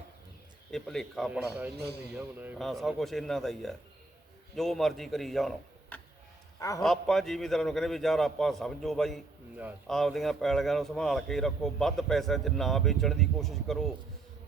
ਇਹ ਭਲੇਖਾ ਆਪਣਾ। ਇਹਨਾਂ ਦੀ ਹਾਂ ਸਭ ਕੁਝ ਇਹਨਾਂ ਦਾ ਹੀ ਆ। ਜੋ ਮਰਜ਼ੀ ਕਰੀ ਜਾਣ। ਆਹੋ। ਆਪਾਂ ਜ਼ਿਮੀਦਾਰਾਂ ਨੂੰ ਕਹਿੰਦੇ ਵੀ ਯਾਰ ਆਪਾਂ ਸਮਝੋ ਬਾਈ ਆਪਦੀਆਂ ਪੈਲੀਆਂ ਨੂੰ ਸੰਭਾਲ ਕੇ ਰੱਖੋ ਵੱਧ ਪੈਸਿਆਂ 'ਚ ਨਾ ਵੇਚਣ ਦੀ ਕੋਸ਼ਿਸ਼ ਕਰੋ।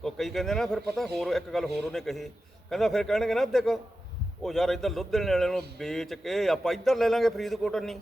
ਤੋ ਕਈ ਕਹਿੰਦੇ ਨਾ ਫਿਰ ਪਤਾ ਹੋਰ ਇੱਕ ਗੱਲ ਹੋਰ ਉਹਨੇ ਕਹੀ। ਕਹਿੰਦਾ ਫਿਰ ਕਹਿਣਗੇ ਨਾ ਦੇਖ ਉਹ ਯਾਰ ਇੱਧਰ ਲੁਧਿਆਣੇ ਵਾਲਿਆਂ ਨੂੰ ਵੇਚ ਕੇ ਆਪਾਂ ਇੱਧਰ ਲੈ ਲਾਂਗੇ ਫਰੀਦਕੋਟ ਨਹੀਂ।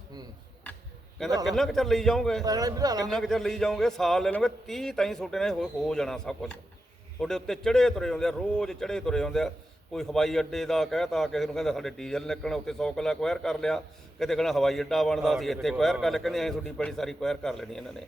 ਕਹਿੰਦਾ ਕਿੰਨਾ ਕੁ ਚਿਰ ਲਈ ਜਾਓਗੇ? ਲਾ। ਕਿੰਨਾ ਕੁ ਚਿਰ ਲਈ ਜਾਓਗੇ? ਸਾਲ ਲੈ ਲਓਗੇ 30 ਤਾਈਂ ਛੋਟੇ ਨੇ ਹੋ ਜਾਣਾ ਸਭ ਕੁਝ ਤੁਹਾਡੇ ਉੱਤੇ ਚੜੇ ਤੁਰੇ ਆਉਂਦੇ ਆ ਰੋਜ਼ ਚੜੇ ਤੁਰੇ ਆਉਂਦੇ ਆ। ਕੋਈ ਹਵਾਈ ਅੱਡੇ ਦਾ ਕਹਿਤਾ ਕਿਸੇ ਨੂੰ ਕਹਿੰਦਾ ਸਾਡੇ ਡੀਜ਼ਲ ਨਿਕਲਣਾ ਉੱਤੇ 100 ਕਿੱਲਾ ਕੁਆਇਰ ਕਰ ਲਿਆ। ਕਿਤੇ ਕਹਿੰਦਾ ਹਵਾਈ ਅੱਡਾ ਬਣਦਾ ਸੀ ਇੱਥੇ ਕੁਆਇਰ ਕਰ ਲਿਆ। ਕਹਿੰਦੇ ਐਂ ਤੁਹਾਡੀ ਬੜੀ ਸਾਰੀ ਕੁਆਇਰ ਕਰ ਲੈਣੀ ਇਹਨਾਂ ਨੇ।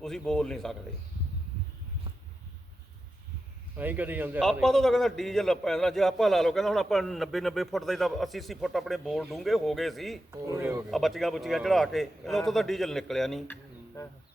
ਤੁਸੀਂ ਬੋਲ ਨਹੀਂ ਸਕਦੇ। ਐਂ ਕਰੀ ਜਾਂਦੇ ਆ ਆਪਾਂ ਤੋਂ ਤਾਂ ਕਹਿੰਦਾ ਡੀਜ਼ਲ ਪੈਂਦਾ ਜੇ ਆਪਾਂ ਲਾ ਲਓ ਕਹਿੰਦਾ ਹੁਣ ਆਪਾਂ 90 90 ਫੁੱਟ ਦਾ ਹੀ ਤਾਂ 80 80 ਫੁੱਟ ਆਪਣੇ ਬੋਲ ਡੂੰਗੇ ਹੋ ਗਏ ਸੀ। ਆ ਬੱਚੀਆਂ ਬੁੱਚੀਆਂ ਚੜਾ ਕੇ ਕਹਿੰਦਾ ਉੱਥੋਂ ਤਾਂ ਡੀਜ਼ਲ ਨਿਕਲਿਆ ਨਹੀਂ।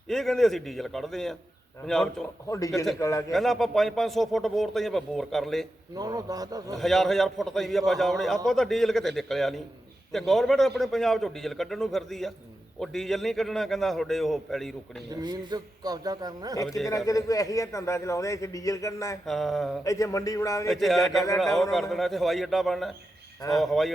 ਇਹ ਕਹਿੰਦੇ ਅਸੀਂ ਡੀਜ਼ਲ ਕੱਢਦੇ ਆ ਪੰਜਾਬ ਚੋਂ। ਹੁਣ ਡੀਜ਼ਲ? ਨਿਕਲ ਆ ਗਿਆ। ਕਹਿੰਦਾ ਆਪਾਂ 5 500 ਫੁੱਟ ਬੋਰ ਤਾਂ ਹੀ ਆਪਾਂ ਬੋਰ ਕਰ ਲੇ ਨੌ ਨੌ 10 10 ਹਜ਼ਾਰ ਹਜ਼ਾਰ ਫੁੱਟ ਤਾਈਂ ਵੀ ਆਪਾਂ ਜਾਵੜੇ ਆਪਾਂ ਤਾਂ ਡੀਜ਼ਲ ਕਿਤੇ ਨਿਕਲਿਆ ਨਹੀਂ। ਤੇ ਗਵਰਨਮੈਂਟ ਆਪਣੇ ਪੰਜਾਬ ਚੋਂ ਡੀਜ਼ਲ ਕੱਢਣ ਨੂੰ ਫਿਰਦੀ ਆ। ਉਹ ਡੀਜ਼ਲ ਨਹੀਂ ਕੱਢਣਾ ਕਹਿੰਦਾ ਤੁਹਾਡੇ ਉਹ ਪੈੜੀ ਰੁਕਣੀ ਆ। ਜ਼ਮੀਨ ਤੇ ਕਬਜ਼ਾ ਕਰਨਾ ਇੱਕ ਦਿਨ ਅੱਗੇ ਕੋਈ ਇਹੀ ਧੰਦਾ ਚਲਾਉਂਦੇ ਇੱਥੇ ਡੀਜ਼ਲ ਕਰਨਾ ਹੈ। ਹਾਂ। ਇੱਥੇ ਮੰਡੀ ਬਣਾਉਣੀ ਇੱਥੇ ਆ ਕਰ ਦੇਣਾ ਉਹ ਕਰ ਦੇਣਾ ਇੱਥੇ ਹਵਾਈ ਅੱਡਾ ਬਣਨਾ ਉਹ ਹਵਾਈ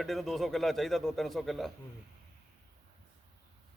ਅੱਡੇ ਨੂੰ 200 ਕਿੱਲਾ ਚਾਹੀਦਾ 2-300 ਕਿੱਲਾ।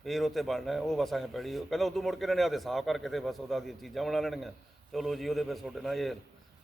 ਫੇਰ ਉੱਥੇ ਬਣਨਾ ਹੈ, ਉਹ ਬਸ ਐਂ ਪੈੜੀ ਉਹ ਕਹਿੰਦਾ ਉਦੋਂ ਮੁੜ ਕੇ ਇਹਨਾਂ ਨੇ ਆਦੇ ਸਾਫ਼ ਕਰਕੇ ਤੇ ਬਸ ਉਹਦਾ ਦੀਆਂ ਚੀਜ਼ਾਂ ਬਣਾ ਲੈਣੀਆਂ। ਚਲੋ ਜੀ ਉਹਦੇ ਵਿੱਚ ਤੁਹਾਡੇ ਨਾਲ ਇਹ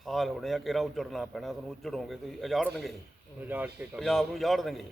ਹਾਲ ਹੋਣੇ ਆ ਕਿਹੜਾ ਉੱਜੜਨਾ ਪੈਣਾ ਤੁਹਾਨੂੰ ਉੱਜੜੋਗੇ ਤੁਸੀਂ ਉਜਾੜਨਗੇ ਉਜਾੜ ਕੇ ਪੰਜਾਬ ਨੂੰ ਉਜਾੜ ਦੇਣਗੇ।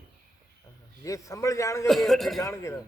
ਜੇ ਸੰਭਲ ਜਾਣਗੇ ਜੇ ਉੱਥੇ ਜਾਣਗੇ ਤਾਂ।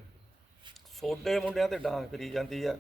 ਸੋਡੇ ਮੁੰਡਿਆਂ ਤੇ ਡਾਂਗ ਫਿਰੀ ਜਾਂਦੀ ਆ।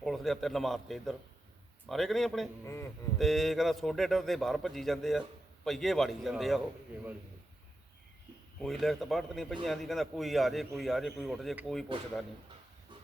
ਪੁਲਿਸ ਦੇ ਤਿੰਨ ਮਾਰਤੇ ਇੱਧਰ। ਮਾਰੇ ਕਿ ਨਹੀਂ ਆਪਣੇ? ਤੇ ਕਹਿੰਦਾ ਸੋਡੇ ਡਰ ਦੇ ਬਾਹਰ ਭੱਜੀ ਜਾਂਦੇ ਆ। ਪਈਏ ਵਾੜੀ ਜਾਂਦੇ ਆ ਉਹ। ਕੋਈ ਲਿਖਤ ਪੜਤ ਨਹੀਂ ਪਈਆਂ ਦੀ। ਕਹਿੰਦਾ ਕੋਈ ਆ ਜੇ ਕੋਈ ਆ ਜੇ ਕੋਈ ਉੱਠ ਜੇ ਕੋਈ ਪੁੱਛਦਾ ਨਹੀਂ।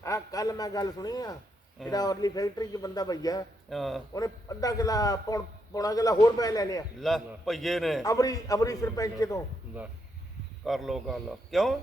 ਆ ਕੱਲ ਮੈਂ ਗੱਲ ਸੁਣੀ ਆ ਜਿਹੜਾ ਔਰਲੀ ਫੈਕਟਰੀ 'ਚ ਬੰਦਾ ਭਈਆ ਹਾਂ। ਉਹਨੇ ਅੱਧਾ ਕਿਲਾ ਪੌਣ- ਪੌਣਾ ਕਿਲਾ ਹੋਰ ਪੈ ਲੈ ਲਿਆ ਲੈ ਭਈਏ ਨੇ। ਅਮਰੀ ਅਮਰੀ ਸਰਪੰਚ ਤੋਂ। ਕਰ ਲੋ ਗੱਲ। ਕਿਉਂ?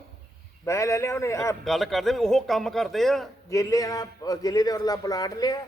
ਬੈ ਲੈ ਲਿਆ ਉਹਨੇ ਆ ਗੱਲ ਕਰਦੇ ਵੀ ਉਹ ਕੰਮ ਕਰਦੇ ਆ ਗੇਲੇ ਵਾਲਾ ਗੇਲੇ ਦੇ ਔਰਲਾ ਪਲਾਟ ਲਿਆ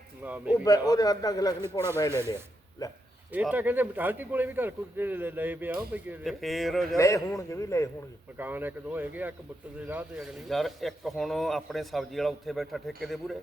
ਉਹ ਬੈ- ਉਹਦੇ ਅੱਧਾ ਕਿਲਾ ਨਹੀਂ ਪੌਣਾ ਬੈ ਲੈ ਲਿਆ ਲੈ। ਇਹ ਤਾਂ ਕਹਿੰਦੇ ਬਟਾਲਟੀ ਕੋਲੇ ਵੀ ਘਰ ਕੁੱਤੇ ਦੇ ਲਏ ਪਿਆ ਉਹ ਪਈ ਤੇ ਫੇਰ ਯਾਰ ਲੈ ਹੋਣਗੇ ਵੀ ਲੈ ਹੋਣਗੇ। ਮਕਾਨ ਇੱਕ ਦੋ ਹੈਗੇ ਆ, ਇੱਕ ਬੁੱਤ ਦੇ ਰਾਹ ਤੇ ਅਗਲੀ। ਯਾਰ ਇੱਕ ਹੁਣ ਆਪਣੇ ਸਬਜ਼ੀ ਵਾਲਾ ਉੱਥੇ ਬੈਠਾ ਠੇਕੇ ਦੇ ਮੂਹਰੇ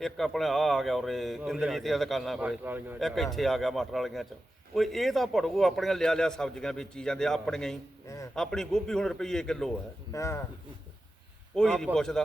ਇੱਕ ਆਪਣਾ ਆ ਆ ਗਿਆ ਉਰੇ ਇੰਦਰਜੀਤ ਦੀਆਂ ਦੁਕਾਨਾਂ ਕੋਲੇ। ਵਾਲੀਆਂ ਇੱਕ ਇੱਥੇ ਆ ਗਿਆ ਮਟਰ ਵਾਲੀਆਂ ਚ। ਓਏ ਇਹ ਤਾਂ ਭੜੂ ਆਪਣੀਆਂ ਲਿਆ ਲਿਆ ਸਬਜ਼ੀਆਂ ਵੇਚੀ ਜਾਂਦੇ ਆ, ਆਪਣੀਆਂ ਹੀ। ਆਪਣੀ ਗੋਭੀ ਹੁਣ ਰੁਪਈਏ ਕਿਲੋ ਹੈ ਹਾਂ। ਕੋਈ ਨਹੀਂ ਪੁੱਛਦਾ।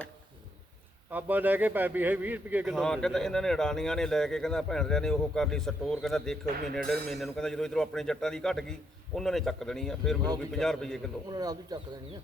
ਆਪਾਂ ਲੈ ਕੇ ਪੈ ਵੀ ਹੈ 20 ਰੁਪਏ ਕਿਲੋ ਹਾਂ ਕਹਿੰਦਾ ਇਹਨਾਂ ਨੇ ਅਡਾਨੀਆਂ ਨੇ ਲੈ ਕੇ ਕਹਿੰਦਾ ਭੈਣ ਰਿਆਂ ਨੇ ਉਹ ਕਰ ਲਈ ਸਟੋਰ ਕਹਿੰਦਾ ਦੇਖਿਓ ਮਹੀਨੇ ਡੇਢ ਮਹੀਨੇ ਨੂੰ ਕਹਿੰਦਾ ਜਦੋਂ ਇਧਰੋਂ ਆਪਣੇ ਜੱਟਾਂ ਦੀ ਘਟ ਗਈ ਉਹਨਾਂ ਨੇ ਚੱਕ ਦੇਣੀ ਆ ਫਿਰ ਮਿਲੂਗੀ 50 ਰੁਪਏ ਕਿਲੋ। ਉਹਨਾਂ ਨੇ ਆਪਦੀ ਚੱਕ ਦੇਣੀ ਆ।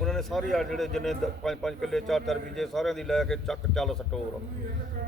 ਉਹਨਾਂ ਨੇ ਸਾਰੇ ਆ ਜਿਹੜੇ ਜਿੰਨੇ 5-5 ਕਿੱਲੇ 4-4 ਬੀਜੇ ਸਾਰਿਆਂ ਦੀ ਲੈ ਕੇ ਚੱਕ ਚੱਲ ਸਟੋਰ।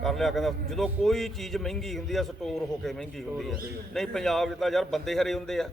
ਕਰ ਲਿਆ ਕਹਿੰਦਾ ਜਦੋਂ ਕੋਈ ਚੀਜ਼ ਮਹਿੰਗੀ ਹੁੰਦੀ ਆ ਸਟੋਰ ਹੋ ਕੇ ਮਹਿੰਗੀ ਹੁੰਦੀ ਆ। ਨਹੀਂ ਪੰਜਾਬ 'ਚ ਤਾਂ ਯਾਰ ਬੰਦੇ ਹਰੇ ਹੁੰਦੇ ਆ।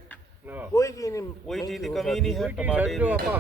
ਹਾਂ। ਕੋਈ ਚੀਜ਼ ਨਹੀਂ ਕੋਈ ਚੀਜ਼ ਦੀ ਕਮੀ ਨਹੀਂ ਹੈ ਕੋਈ ਚੀਜ਼ ਟਮਾਟੇ ਛੱਡ ਦਿਓ, ਦੀ ਆਪਾਂ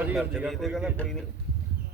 ਕਹਿੰਦਾ ਕੋਈ ਨਹੀਂ।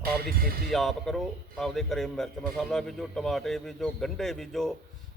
ਆਪਦੀ ਖੇਤੀ ਆਪ ਕਰੋ ਆਪਦੇ ਘਰੇ ਮਿਰਚ ਮਸਾਲਾ ਬੀਜੋ ਟਮਾਟੇ ਬੀਜੋ ਗੰਢੇ ਬੀਜੋ।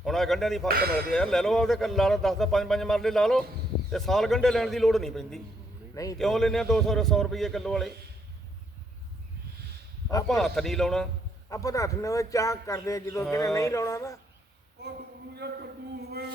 ਹੁਣ ਆ ਗੰਢਿਆਂ ਦੀ ਫਸਲ ਮਿਲਦੀ ਆ। ਲੈ ਲਓ ਆਪਦੇ ਘਰ ਲਾ ਲਓ 10 10 5 5 ਮਰਲੇ ਲਾ ਲਓ ਤੇ ਸਾਲ ਗੰਢੇ ਲੈਣ ਦੀ ਲੋੜ ਨਹੀਂ ਪੈਂਦੀ। ਨਹੀਂ ਕਿਉਂ ਲੈਨੇ ਆ 200 100 ਰੁਪਏ ਕਿਲੋ ਵਾਲੇ? ਆਪਾਂ ਹੱਥ ਨਹੀਂ ਲਾਉਣਾ। ਆਪਾਂ ਤਾਂ ਹੱਥ ਨਾਲ ਚਾਹ ਕਰਦੇ ਜਦੋਂ ਕਿਤੇ ਨਹੀਂ ਲਾਉਣਾ ਨਾ ਉਹ ਦੂਜਾ ਕੱਦੂ ਹੋਵੇ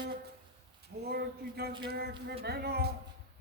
ਹੋਰ ਚੀਜ਼ਾਂ ਚ ਕਿਵੇਂ ਬਹਿਣਾ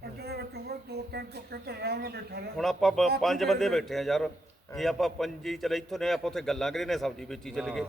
ਅੱਡੇ ਵਿੱਚ ਹੋਰ ਦੋ ਤਿੰਨ ਟੁੱਕੇ ਤੇ ਆਰਾਮ ਨਾਲ ਬੈਠਾ ਰਹਿ ਹੁਣ ਆਪਾਂ ਪੰਜ ਬੰਦੇ ਬੈਠੇ ਆ ਯਾਰ। ਜੇ ਆਪਾਂ ਪੰਜੀ ਚਲੇ ਇੱਥੋਂ ਨੇ ਆਪਾਂ ਉੱਥੇ ਗੱਲਾਂ ਕਰੀ ਨੇ ਸਬਜ਼ੀ ਵੇਚੀ ਚੱਲ ਗਏ।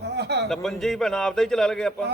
ਤਾਂ ਪੰਜੇ ਹੀ ਭੈਣਾ ਆਪਦਾ ਹੀ ਚਲਾ ਲਗੇ ਆਪਾਂ।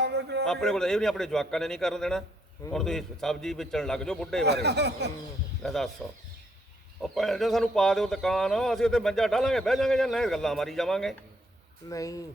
ਆਪਣੇ ਕੋਲ ਇਹ ਵੀ ਨਹੀਂ ਆਪਣੇ ਜਵਾਕਾਂ ਨੇ ਨਹੀਂ ਕਰਨ ਦੇਣਾ। ਹੁਣ ਤੁਸੀਂ ਸਬਜ਼ੀ ਵੇਚਣ ਲੱਗ ਜਾਓ ਬੁੱਢੇ ਬਾਰੇ। ਲੈ ਦੱਸ। ਉਹ ਭੈਣ ਜੋ ਸਾਨੂੰ ਪਾ ਦਿਓ ਦੁਕਾਨ ਅਸੀਂ ਉੱਥੇ ਮੰਜਾ ਡਾਲਾਂਗੇ ਬਹਿ ਜਾਾਂਗੇ ਜਾਂ ਨਹੀਂ ਗੱਲਾਂ ਮਾਰੀ ਜਾਵਾਂਗੇ। ਨਹੀਂ।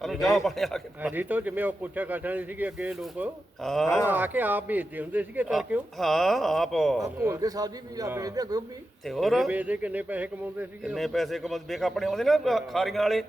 ਸਾਨੂੰ ਚਾਹ ਪਾਣੀ ਆ ਕੇ ਅਜੀ ਤੋਂ ਜਿਵੇਂ ਉਹ ਕੋਠਾ ਕਾਠਾਂ ਦੀ ਸੀਗੇ ਅੱਗੇ ਲੋਕ ਹਾਂ। ਆ ਕੇ ਆਪ ਭੇਜਦੇ ਹੁੰਦੇ ਸੀਗੇ ਚੱਲ ਕਿਉਂ ਹਾਂ ਆਪ। ਆ ਘੋਲ ਕੇ ਸਬਜ਼ੀ ਵੀ ਆ ਵੇਚਦੇ ਆ ਗੋਭੀ। ਤੇ ਹੋਰ? ਵੇਚਦੇ ਕਿੰਨੇ ਪੈਸੇ ਕਮਾਉਂਦੇ ਸੀਗੇ ਕਿੰਨੇ ਪੈਸੇ ਕਮਾਉਂਦੇ ਵੇਖ ਆਪਣੇ ਆਉਂਦੇ ਨਾ ਖਾਰੀਆਂ ਵਾਲੇ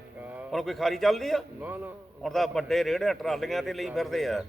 ਹੁਣ ਕੋਈ ਖਾਰੀ ਚੱਲਦੀ ਆ? ਨਾ ਨਾ। ਹੁਣ ਤਾਂ ਵੱਡੇ ਰੇੜਿਆਂ ਟਰਾਲੀਆਂ ਤੇ ਲਈ ਫਿਰਦੇ ਆ।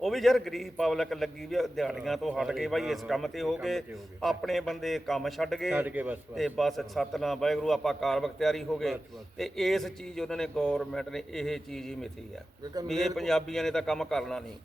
ਉਹ ਵੀ ਯਾਰ ਗਰੀਬ ਪਬਲਿਕ ਲੱਗੀ ਵੀ ਆ, ਦਿਹਾੜੀਆਂ ਤੋਂ ਹਟ ਕੇ ਬਾਈ ਇਸ ਕੰਮ ਤੇ ਹੋ ਗਏ। ਆਪਣੇ ਬੰਦੇ ਕੰਮ ਛੱਡ ਛੱਡ ਗਏ ਕੇ ਬਸ ਤੇ ਬਸ। ਸਤਨਾਮ ਵਾਹਿਗੁਰੂ ਆਪਾਂ ਕਾਰ ਬਖਤਿਆਰੀ ਹੋ ਗਏ। ਤੇ ਇਸ ਚੀਜ਼ ਉਹਨਾਂ ਨੇ ਗਵਰਨਮੈਂਟ ਨੇ ਇਹ ਚੀਜ਼ ਹੀ ਮਿਥੀ ਆ ਵੀ ਇਹ ਪੰਜਾਬੀਆਂ ਨੇ ਤਾਂ ਕੰਮ ਕਰਨਾ ਨਹੀਂ।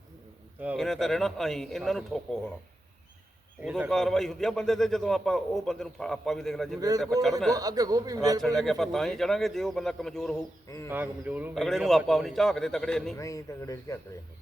ਇਹਨੇ ਤਾਂ ਰਹਿਣਾ ਅਹੀਂ ਇਹਨਾਂ ਨੂੰ ਠੋਕੋ ਹੁਣ। ਉਦੋਂ ਕਾਰਵਾਈ ਹੁੰਦੀ ਆ ਬੰਦੇ ਤੇ ਜਦੋਂ ਆਪਾਂ ਉਹ ਬੰਦੇ ਨੂੰ ਫ- ਆਪਾਂ ਵੀ ਦੇਖ ਲੈ ਜੇ ਤੇ ਆਪਾਂ ਚੜਨਾ ਅੱਗੇ ਗੋਭੀ ਮੇਰੇ ਰਾਸ਼ਨ ਲੈ ਕੇ ਆਪਾਂ ਤਾਂ ਹੀ ਚੜਾਂਗੇ ਜੇ ਉਹ ਬੰਦਾ ਕਮਜ਼ੋਰ ਹੋਊ। ਆ ਕਮਜ਼ੋਰ ਹੋ ਤਗੜੇ ਨੂੰ ਆਪਾਂ ਵੀ ਨਹੀਂ ਝਾਕਦੇ ਤਗੜੇ ਨਹੀਂ ਨਹੀਂ ਤਗੜੇ ਝੱਕ ਰਹੇ ਅਗਲੇ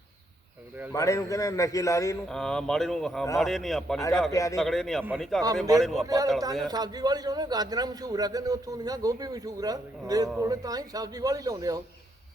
ਮਾੜੇ ਨੂੰ ਕਹਿੰਦੇ ਨਸ਼ੇ ਲਾ ਦੀ ਨੂੰ ਹਾਂ ਮਾੜੇ ਨੂੰ ਹਾਂ ਮਾੜੇ ਨਹੀਂ ਆਪਾਂ ਨਹੀਂ ਝਾਕਦੇ। ਤਗੜੇ ਨਹੀਂ ਆਪਾਂ ਨਹੀਂ ਝਾਕਦੇ ਮਾੜੇ ਨੂੰ ਆਪਾਂ ਚੜਦੇ ਆ ਸਬਜ਼ੀ ਵਾਲੀ ਲਾਉਂਦੇ ਗਾਜਰਾਂ ਮਸ਼ਹੂਰ ਆ ਕਹਿੰਦੇ ਉੱਥੋਂ ਦੀਆਂ ਗੋਭੀ ਮਸ਼ਹੂਰ ਆ। ਦੇ ਕੋਲੇ ਤਾਂ ਹੀ ਸਬਜ਼ੀ ਵਾਲੀ ਲਾਉਂਦੇ ਆ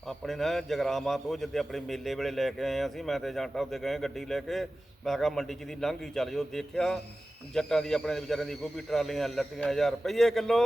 ਆਪਣੇ ਨਾ ਜਗਰਾਵਾਂ ਤੋਂ ਜਿੱਦੇ ਆਪਣੇ ਮੇਲੇ ਵੇਲੇ ਲੈ ਕੇ ਆਏ ਅਸੀਂ ਮੈਂ ਤੇ ਜਾਂਟਾ ਉੱਤੇ ਗਏ ਗੱਡੀ ਲੈ ਕੇ ਮੈਂ ਕਿਹਾ ਮੰਡੀ 'ਚ ਦੀ ਲੰਘੀ ਚੱਲ ਜੋ ਦੇਖਿਆ ਜੱਟਾਂ ਦੀ ਆਪਣੇ ਵਿਚਾਰਿਆਂ ਦੀ ਗੋਭੀ ਟਰਾਲੀਆਂ ਲੱਤੀਆਂ ਹਜ਼ਾਰ ਰੁਪਏ ਕਿਲੋ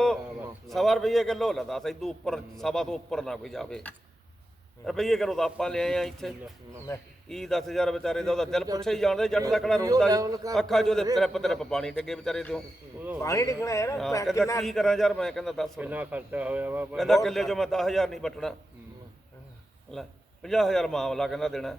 ਸਵਾ ਰੁਪਏ ਕਿਲੋ ਲਾ ਦੱਸ ਇਦੋਂ ਉੱਪਰ ਸਵਾ ਤੋਂ ਉੱਪਰ ਨਾ ਕੋਈ ਜਾਵੇ। ਰੁਪਏ ਕਿਲੋ ਤਾਂ ਆਪਾਂ ਲੈ ਆਏ ਆ ਇੱਥੇ। ਕੀ 10000 ਵਿਚਾਰੇ ਦਾ ਉਹਦਾ ਦਿਲ ਪੁੱਛੇ ਹੀ ਜਾਣਦੇ ਜੱਟ ਦਾ ਖੜਾ ਰੋਂਦਾ ਅੱਖਾਂ 'ਚ ਉਹਦੇ ਤ੍ਰਿਪ ਤ੍ਰਿਪ ਪਾਣੀ ਡਿੱਗੇ ਵਿਚਾਰੇ ਤੋਂ। ਪਾਣੀ ਡਿੱਗਣਾ ਯਾਰ ਕਹਿੰਦਾ ਕੀ ਕਰਾਂ ਯਾਰ ਮੈਂ ਕਹਿੰਦਾ ਦੱਸ। ਕਿੰਨਾ ਖਰਚਾ ਹੋਇਆ ਵਾ ਕਹਿੰਦਾ ਕਿੱਲੇ 'ਚੋਂ ਮੈਂ 10000 ਨਹੀਂ ਬਟਣਾ ਲੈ 50000 ਮਾਮਲਾ ਕਹਿੰਦਾ ਦੇਣਾ।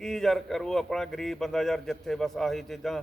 ਕੀ ਯਾਰ ਕਰੂ ਆਪਣਾ ਗਰੀਬ ਬੰਦਾ ਯਾਰ ਜਿੱਥੇ ਬਸ ਆਹੀ ਚੀਜ਼ਾਂ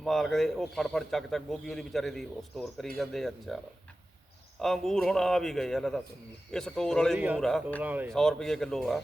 ਮਾਲਕ ਦੇ ਉਹ ਫੜ ਫੜ ਚੱਕ ਚੱਕ ਗੋਭੀ ਉਹਦੀ ਵਿਚਾਰੇ ਦੀ ਉਹ ਸਟੋਰ ਕਰੀ ਜਾਂਦੇ ਆ ਅੱਛਾ। ਅੰਗੂਰ ਹੁਣ ਆ ਵੀ ਗਏ ਆ ਲੈ ਦੱਸ ਇਹ ਸਟੋਰ ਵਾਲੇ ਅੰਗੂਰ ਆ। ਸਟੋਰਾਂ ਵਾਲੇ 100 ਰੁਪਏ ਕਿਲੋ ਆ।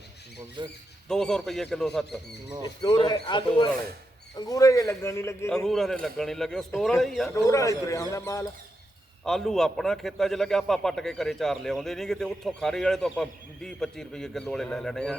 200 ਰੁਪਏ ਕਿਲੋ ਸੱਚ ਸਟੋਰ ਹੈ ਆਲੂ ਸਟੋਰ ਵਾਲੇ। ਅੰਗੂਰੇ ਜੇ ਲੱਗਣ ਨਹੀਂ ਲੱਗੇ। ਅੰਗੂਰ ਹਲੇ ਲੱਗਣ ਨਹੀਂ ਲੱਗੇ ਉਹ ਸਟੋਰ ਵਾਲੇ ਹੀ ਆ। ਸਟੋਰ ਵਾਲੇ ਤੁਰਿਆ ਹੁੰਦਾ ਮਾਲ। ਆਲੂ ਆਪਣਾ ਖੇਤਾਂ 'ਚ ਲੱਗਿਆ ਆਪਾਂ ਪੱਟ ਕੇ ਘਰੇ ਚਾਰ ਲਿਆਉਂਦੇ ਨਹੀਂ ਕਿਤੇ ਉੱਥੋਂ ਖਾਰੇ ਵਾਲੇ ਤੋਂ ਆਪਾਂ 20 25 ਰੁਪਏ ਕਿਲੋ ਵਾਲੇ ਲੈ ਲੈਣੇ ਆ।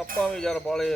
ਆਪਾਂ ਵੀ ਯਾਰ ਬਾਲੇ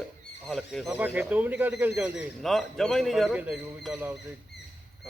ਹਲਕੇ ਹੋ ਆਪਾਂ ਖੇਤੋਂ ਵੀ ਨਹੀਂ ਕੱਢ ਕੇ ਜਾਂਦੇ ਨਾ ਜਮਾ ਹੀ ਨਹੀਂ ਯਾਰ। ਲੈ ਜੋ ਵੀ ਚੱਲ ਆਪਦੇ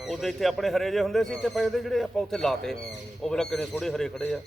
ਉਹਦੇ ਇੱਥੇ ਆਪਣੇ ਹਰੇ ਜੇ ਹੁੰਦੇ ਸੀ ਇੱਥੇ ਪਏ ਦੇ ਜਿਹੜੇ ਆਪਾਂ ਉੱਥੇ ਲਾਤੇ। ਉਹ ਵੇਲਾ ਕਿਨੇ ਥੋੜੇ ਹਰੇ ਖੜੇ ਆ।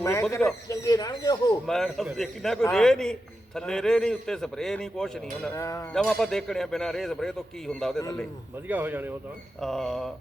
ਮੈਂ ਵਧੀਆ। ਚੰਗੇ ਰਹਿਣਗੇ ਉਹ। ਮੈਂ ਦੇਖੀ ਨਾ ਕੋਈ ਰੇ ਨਹੀਂ ਥੱਲੇ ਰੇ ਨਹੀਂ ਉੱਤੇ ਸਪਰੇ ਨਹੀਂ ਕੁਛ ਨਹੀਂ ਹੁੰਦਾ। ਜਦ ਆਪਾਂ ਦੇਖਣੇ ਆ ਬਿਨਾਂ ਰੇ ਸਪਰੇ ਤੋਂ ਕੀ ਹੁੰਦਾ ਉਹਦੇ ਥੱਲੇ। ਵਧੀਆ ਹੋ ਜਾਣੇ ਉਹ ਤਾਂ। ਆ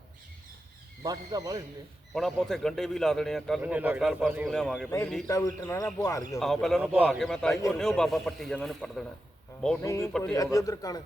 ਬੱਟ ਤਾਂ ਬੜੇ ਹੁੰਦੇ। ਹੁਣ ਆਪਾਂ ਉੱਥੇ ਗੰਡੇ ਵੀ ਲਾ ਦੇਣੇ ਆ ਕੱਲ ਨੂੰ ਆਪਾਂ ਕੱਲ ਪਾਸੋਂ ਲਿਆਵਾਂਗੇ ਨਹੀਂ ਬੂਟਾ ਬੂਟਾ ਨਾ ਬੁਹਾਰ ਗਿਆ ਆਹੋ ਪਹਿਲਾਂ ਉਹਨੂੰ ਭਾ ਕੇ ਮੈਂ ਤਾਂ ਹੀ ਕੋਨੇ ਉਹ ਬਾਬਾ ਪੱਟੀ ਜਾਂਦਾ ਉਹਨੇ ਪੱਟ ਦੇਣਾ। ਬਹੁਤ ਡੂੰਗੀ ਪੱਟੀ ਅੱਗੇ ਉਧਰ ਕਣ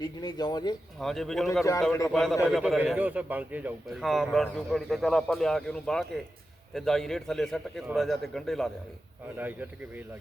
ਬੀਜਣੀ ਜਾਓ ਜੇ। ਹਾਂ ਜੇ ਬਿਜਲ ਦਾ ਰੋਟਾਵੇਟਰ ਪਾਇਆ ਤਾਂ ਪਹਿਲਾਂ ਪਤਾ ਕਿ ਉਹ ਸਭ ਬਣ ਕੇ ਜਾਊ ਪਹਿਲੇ ਹਾਂ ਬਣ ਜੂ ਕੜੀ ਤੇ ਚੱਲ ਆਪਾਂ ਲਿਆ ਕੇ ਉਹਨੂੰ ਬਾਹ ਕੇ ਤੇ ਦਾਈ ਰੇਟ ਥੱਲੇ ਸੱਟ ਕੇ ਥੋੜਾ ਜਿਹਾ ਤੇ ਗੰਡੇ ਲਾ ਦਿਆਂਗੇ। ਆ ਡਾਈ ਜੱਟ ਕੇ ਵੇਲ ਲੱਗ।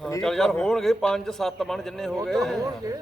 ਹਾਂ ਚੱਲ ਯਾਰ ਹੋਣਗੇ 5 7 ਮਣ ਜਿੰਨੇ ਹੋ ਗਏ।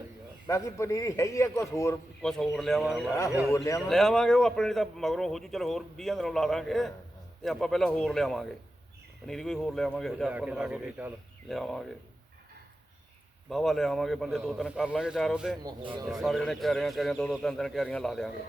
ਬਾਕੀ ਪਨੀਰੀ ਹੈਗੀ ਆ ਕੁਝ ਹੋਰ। ਕੁਝ ਹੋਰ ਲਿਆਵਾਂਗੇ। ਹੋਰ ਲਿਆਵਾਂ ਲਿਆਵਾਂਗੇ ਉਹ ਆਪਣੇ ਤਾਂ ਮਗਰੋਂ ਹੋ ਜੂ ਚਲ ਹੋਰ 20 ਦਿਨੋਂ ਲਾ ਦਾਂਗੇ ਤੇ ਆਪਾਂ ਪਹਿਲਾਂ ਹੋਰ ਲਿਆਵਾਂਗੇ। ਪਨੀਰੀ ਕੋਈ ਹੋਰ ਲਿਆਵਾਂਗੇ 1000 1500 ਦੀ। ਚੱਲ। ਲਿਆਵਾਂਗੇ। ਬਾਵਾ ਲਿਆਵਾਂਗੇ ਬੰਦੇ ਦੋ ਤਿੰਨ ਕਰ ਲਾਂਗੇ ਚਾਰ ਉਹਦੇ। ਸਾਰੇ ਜਣੇ ਕਿਆਰੀਆਂ ਕਿਆਰੀਆਂ ਦੋ ਦੋ ਤਿੰਨ ਤਿੰਨ ਕਿਆਰੀਆਂ ਲਾ ਦਿਆਂਗੇ।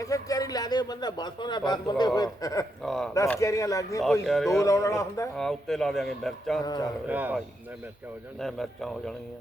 ਇੱਕ ਕੈਰੀ ਲਾ ਦੇ ਬੰਦਾ ਬਸ ਹੋਣਾ 10 ਬੰਦੇ ਹੋਏ। ਹਾਂ 10 ਕੈਰੀਆਂ ਲੱਗਦੀਆਂ ਕੋਈ ਕਿਆਰੀਆਂ। ਦੋ ਰੌਣ ਵਾਲਾ ਹੁੰਦਾ? ਹਾਂ ਉੱਤੇ ਲਾ ਦਿਆਂਗੇ ਮਿਰਚਾਂ ਚੱਲ ਵੇ ਭਾਈ। ਮੈਂ ਮਿਰਚਾਂ ਹੋ ਜਾਣ ਨਾ ਮਿਰਚਾਂ ਹੋ ਜਾਣਗੀਆਂ।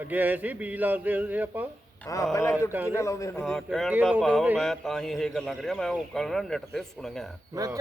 ਅੱਗੇ ਆਏ ਸੀ ਬੀਜ ਲਾਉਂਦੇ ਹੁੰਦੇ ਆਪਾਂ। ਹਾਂ ਪਹਿਲਾਂ ਚੁਟਕੀ ਨਾਲ ਲਾਉਂਦੇ ਹੁੰਦੇ ਹਾਂ ਕਹਿਣ ਦਾ ਭਾਵ ਮੈਂ ਤਾਂ ਹੀ ਇਹ ਗੱਲਾਂ ਕਰੀਆਂ ਮੈਂ ਉਹ ਕਰਨਾ ਨੈਟ ਤੇ ਸੁਣੀਆਂ।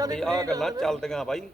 ਦੀ ਵੀ ਆਹ ਗੱਲਾਂ ਚੱਲਦੀਆਂ ਬਾਈ।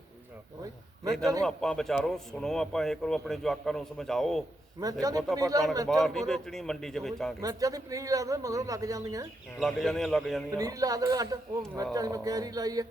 ਇਹਨਾਂ ਨੂੰ ਆਪਾਂ ਵਿਚਾਰੋ ਸੁਣੋ ਆਪਾਂ ਇਹ ਕਰੋ ਆਪਣੇ ਜਵਾਕਾਂ ਨੂੰ ਸਮਝਾਓ। ਮਿਰਚਾਂ ਦੀ ਪਨੀਰੀ ਕਣਕ ਬਾਹਰ ਨਹੀਂ ਵੇਚਣੀ ਮੰਡੀ 'ਚ ਵੇਚਾਂਗੇ। ਮਿਰਚਾਂ ਦੀ ਪਨੀਰੀ ਲਾ ਦੇ ਮਗਰੋਂ ਲੱਗ ਜਾਂਦੀਆਂ। ਲੱਗ ਜਾਂਦੀਆਂ ਲੱਗ ਜਾਂਦੀਆਂ। ਪਨੀਰੀ ਲਾ ਦੇ ਅੱਡ। ਉਹ ਮਿਰਚਾਂ ਦੀ ਮੈਂ ਕੈਰੀ ਲਾਈ ਹੈ।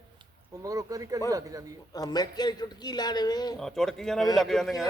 ਉਹ ਮਗਰੋਂ ਕਰੀ ਕਰੀ ਲੱਗ ਜਾਂਦੀ ਹੈ। ਮਿਰਚਾਂ ਦੀ ਚੁਟਕੀ ਲਾ ਦੇਵੇ। ਹਾਂ ਚੁਟਕੀਆਂ ਨਾਲ ਵੀ ਲੱਗ ਜਾਂਦੀਆਂ।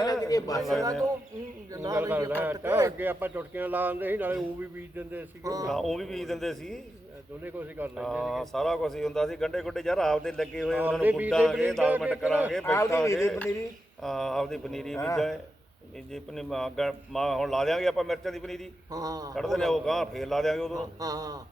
ਲਾ ਅੱਗੇ ਆਪਾਂ ਚੁਟਕੀਆਂ ਲਾਉਂਦੇ ਸੀ ਨਾਲੇ ਉਹ ਵੀ ਬੀਜ ਦਿੰਦੇ ਸੀਗੇ। ਹਾਂ ਉਹ ਵੀ ਬੀਜ ਦਿੰਦੇ ਸੀ। ਦੋਨੇ ਕੁਛ ਹੀ ਕਰ ਲੈਂਦੇ ਹਾਂ ਸਾਰਾ ਕੁਝ ਹੀ ਹੁੰਦਾ ਸੀ। ਗੰਡੇ ਗੁੱਡੇ ਯਾਰ ਆਪਦੇ ਲੱਗੇ ਹੋਏ ਉਹਨਾਂ ਨੂੰ ਗੁੱਡਾਂਗੇ 10 ਮਿੰਟ ਕਰਾਂਗੇ ਆਪਦੀ ਵੀ ਬੈਠਾਂਗੇ ਪਨੀਰੀ। ਹਾਂ ਆਪਦੀ ਪਨੀਰੀ ਬੀਜਾਂ ਜੀ ਪਨੀ ਮਾ ਹੁਣ ਲਾ ਦਿਆਂਗੇ ਆਪਾਂ ਮਿਰਚਾਂ ਦੀ ਪਨੀਰੀ। ਹਾਂ। ਕੱਢਦੇ ਨੇ ਉਹ ਗਾਂ ਫੇਰ ਲਾ ਦਿਆਂਗੇ ਉਦੋਂ। ਹਾਂ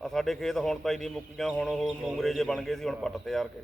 ਆ ਸਾਡੇ ਖੇਤ ਹੁਣ ਤਾਂ ਹੀ ਨਹੀਂ ਮੁੱਕੀਆਂ ਹੁਣ ਉਹ ਮੂੰਗਰੇ ਜੇ ਬਣ ਗਏ ਸੀ ਹੁਣ ਪੱਟ ਤਿਆਰ ਕੇ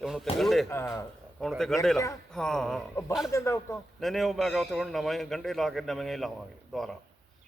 ਤੇ ਹੁਣ ਉੱਤੇ ਗੰਡੇ। ਹਾਂ। ਹੁਣ ਤੇ ਗੰਡੇ ਲਾ। ਹਾਂ। ਉਹ ਵੱਢ ਦਿੰਦਾ ਉਤੋਂ। ਨਹੀਂ ਨਹੀਂ ਉਹ ਮੈਂ ਕਿਹਾ ਉੱਥੇ ਹੁਣ ਨਵਾਂ ਗੰਡੇ ਲਾ ਕੇ ਨਵੇਂ ਹੀ ਲਾਵਾਂਗੇ ਦੁਬਾਰਾ।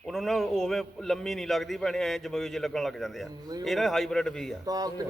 ਉਹਨਾਂ ਨਾਲ ਉਹਵੇਂ ਲੰਮੀ ਨਹੀਂ ਲੱਗਦੀ ਭੈਣੇ ਐ ਜਮੋਈ ਜੇ ਲੱਗਣ ਲੱਗ ਜਾਂਦੇ ਆ। ਇਹ ਨਾ ਹਾਈਬ੍ਰਿਡ ਵੀ ਆ। ਤਾਂ ਤੇ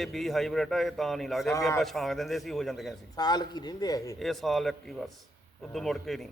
ਇਹ ਵੀ ਹਾਈਬ੍ਰਿਡ ਆ ਇਹ ਤਾਂ ਨਹੀਂ ਲੱਗਦੇ ਅੱਗੇ ਆਪਾਂ ਛਾਂਗ ਦਿੰਦੇ ਸੀ ਹੋ ਜਾਂਦੀਆਂ ਸੀ। ਸਾਲ ਕੀ ਰਹਿੰਦੇ ਆ ਇਹ? ਇਹ ਸਾਲ ਇੱਕ ਹੀ ਬਸ ਉਦੋਂ ਮੁੜ ਕੇ ਨਹੀਂ।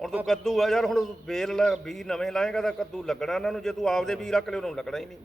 ਹੁਣ ਤੂੰ ਕੱਦੂ ਆ ਯਾਰ ਹੁਣ ਬੇਲ ਲਾ ਬੀ ਨਵੇਂ ਲਾਏਗਾ ਤਾਂ ਕੱਦੂ ਲੱਗਣਾ ਇਹਨਾਂ ਨੂੰ ਜੇ ਤੂੰ ਆਪਦੇ ਬੀ ਰੱਖ ਲਿਓ ਉਹਨੂੰ ਲੱਗਣਾ ਹੀ ਨਹੀਂ।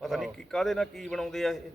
ਪਤਾ ਨਹੀਂ ਕੀ ਕਾਦੇ ਨਾਲ ਕੀ ਬਣਾਉਂਦੇ ਆ ਇਹ?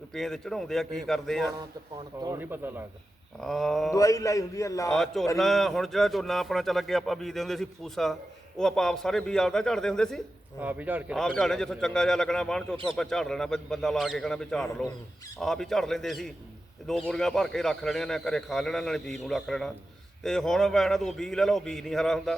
ਕੋਈ ਪੇਂਦ ਚੜਾਉਂਦੇ ਆ ਕੀ ਕਰਦੇ ਆ। ਨਹੀਂ ਪਤਾ ਲੱਗਦਾ। ਆ ਦਵਾਈ ਲਾਈ ਹੁੰਦੀ ਆ ਲਾ ਆ ਝੋਨਾ ਹੁਣ ਜਿਹੜਾ ਝੋਨਾ ਆਪਣਾ ਚੱਲ ਅੱਗੇ ਆਪਾਂ ਬੀਜਦੇ ਹੁੰਦੇ ਸੀ ਫੂਸਾ। ਉਹ ਆਪਾਂ ਆਪ ਸਾਰੇ ਬੀ ਆਪਦਾ ਝਾੜਦੇ ਹੁੰਦੇ ਸੀ। ਆ ਵੀ ਝਾੜ ਕੇ ਆਪ ਝਾੜਨੇ ਜਿੱਥੋਂ ਚੰਗਾ ਜਿਹਾ ਲੱਗਣਾ ਬਾਣ ਚ ਉੱਥੋਂ ਆਪਾਂ ਝਾੜ ਲੈਣਾ ਬੰ- ਬੰਦਾ ਲਾ ਕੇ ਕਹਣਾ ਵੀ ਝਾੜ ਲਓ। ਆਪ ਹੀ ਝਾੜ ਲੈਂਦੇ ਸੀ। ਤੇ ਦੋ ਬੋਰੀਆਂ ਭਰ ਕੇ ਰੱਖ ਲੈਣੀਆਂ ਨੇ ਘਰੇ ਖਾ ਲੈਣਾ ਨਾਲੇ ਬੀ ਨੂੰ ਰੱਖ ਲੈਣਾ। ਤੇ ਹੁਣ ਭੈਣਾ ਤੂੰ ਬੀ ਲੈ ਲਾ ਉਹ ਬੀ ਨਹੀਂ ਹਰਾ ਹੁੰਦਾ।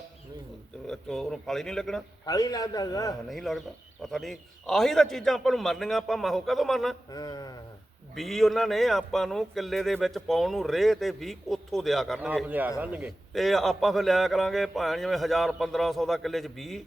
ਤੇ ਚੋ- ਉਹਨੂੰ ਫਲ ਹੀ ਨਹੀਂ ਲੱਗਣਾ। ਹਾਲੀ ਲੱਗਦਾ ਹਾਂ, ਨਹੀਂ ਲੱਗਦਾ। ਪਤਾ ਨਹੀਂ ਆਹੀ ਤਾਂ ਚੀਜ਼ਾਂ ਆਪਾਂ ਨੂੰ ਮਰਨੀਆਂ ਆਪਾਂ ਮਾਹੋ ਕਦੋਂ ਮਰਨਾ? ਹਾਂ। ਬੀ ਉਹਨਾਂ ਨੇ ਆਪਾਂ ਨੂੰ ਕਿੱਲੇ ਦੇ ਵਿੱਚ ਪਾਉਣ ਨੂੰ ਰੇਹ ਤੇ ਵੀ ਉੱਥੋਂ ਦਿਆ ਆਪ ਕਰਨਗੇ ਲਿਆ ਕਰਨਗੇ। ਤੇ ਆਪਾਂ ਫਿਰ ਲਿਆ ਕਰਾਂਗੇ ਭਾਂ ਜਿਵੇਂ 1000 1500 ਦਾ ਕਿੱਲੇ 'ਚ 20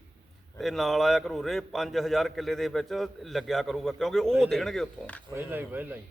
ਤੇ ਨਾਲ ਆਇਆ ਕਰੂ ਰੇ 5000 ਕਿੱਲੇ ਦੇ ਵਿੱਚ ਲੱਗਿਆ ਕਰੂਗਾ ਕਿਉਂਕਿ ਉਹ ਦੇਣਗੇ ਉੱਥੋਂ। ਪਹਿਲਾਂ ਹੀ ਪਹਿਲਾਂ ਹੀ।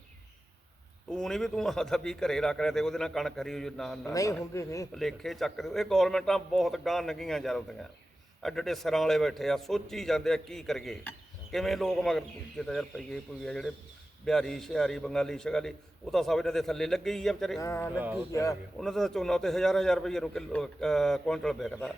ਤੂੰ ਨਹੀਂ ਵੀ ਤੂੰ ਆਦਾ ਵੀ ਘਰੇ ਰੱਖ ਰਿਹਾ ਤੇ ਉਹਦੇ ਨਾਲ ਕਣਕ ਖਰੀ ਹੋਈ ਨਾ ਨਾ ਨਹੀਂ ਹੁੰਦੇ ਨਹੀਂ ਲੇਖੇ ਚੱਕ ਦਿਓ। ਇਹ ਗਵਰਨਮੈਂਟਾਂ ਬਹੁਤ ਗਾਂ ਨਗੀਆਂ ਜਾਂਦੀਆਂ ਐਡੇ ਐਡੇ ਸਿਰਾਂ ਵਾਲੇ ਬੈਠੇ ਆ ਸੋਚੀ ਜਾਂਦੇ ਆ ਕੀ ਕਰੀਏ। ਕਿਵੇਂ ਲੋਕ ਮਗਰ ਜਿੱਦਾਂ ਯਾਰ ਪਈਏ ਪੂਏ ਜਿਹੜੇ ਬਿਹਾਰੀ ਸ਼ਿਆਰੀ ਬੰਗਾਲੀ ਸ਼ਗਾਲੀ ਉਹ ਤਾਂ ਸਭ ਇਹਨਾਂ ਦੇ ਥੱਲੇ ਲੱਗੇ ਹੀ ਆ ਵਿਚਾਰੇ। ਹਾਂ ਲੱਗੀ ਗਿਆ ਉਹਨਾਂ ਦਾ ਝੋਨਾ ਤੇ ਹਜ਼ਾਰ ਹਜ਼ਾਰ ਰੁਪਏ ਨੂੰ ਕਿਲੋ ਕੁਇੰਟਲ ਵਿਕਦਾ।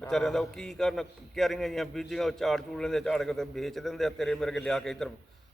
ਵਿਚਾਰਿਆਂ ਦਾ ਉਹ ਕੀ ਕਰਨ ਕਿਆਰੀਆਂ ਜੀਆਂ ਬੀਜੀਆਂ ਉਹ ਝਾੜ ਚੂੜ ਲੈਂਦੇ ਝਾੜ ਕੇ ਤੇ ਵੇਚ ਦਿੰਦੇ ਆ ਤੇਰੇ ਮੇਰੇ ਕੇ ਲਿਆ ਕੇ ਇੱਧਰ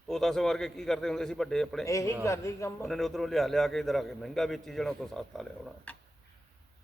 ਤੋਤਾ ਸਵਾਰ ਕੇ ਕੀ ਕਰਦੇ ਹੁੰਦੇ ਸੀ ਵੱਡੇ ਆਪਣੇ? ਇਹੀ ਕਰਦੀ ਕੰਮ। ਉਹਨਾਂ ਨੇ ਉਧਰੋਂ ਲਿਆ ਲਿਆ ਕੇ ਇੱਧਰ ਆ ਕੇ ਮਹਿੰਗਾ ਵੇਚੀ ਜਾਣਾ ਤੋਂ ਸਸਤਾ ਲਿਆਉਣਾ।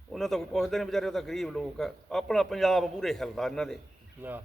ਉਹਨਾਂ ਤੋਂ ਕੋਈ ਪੁੱਛਦੇ ਨਹੀਂ ਵਿਚਾਰੇ ਉਹ ਤਾਂ ਗਰੀਬ ਲੋਕ ਆ। ਆਪਣਾ ਪੰਜਾਬ ਪੂਰੇ ਹਿਲਦਾ ਇਹਨਾਂ ਦੇ।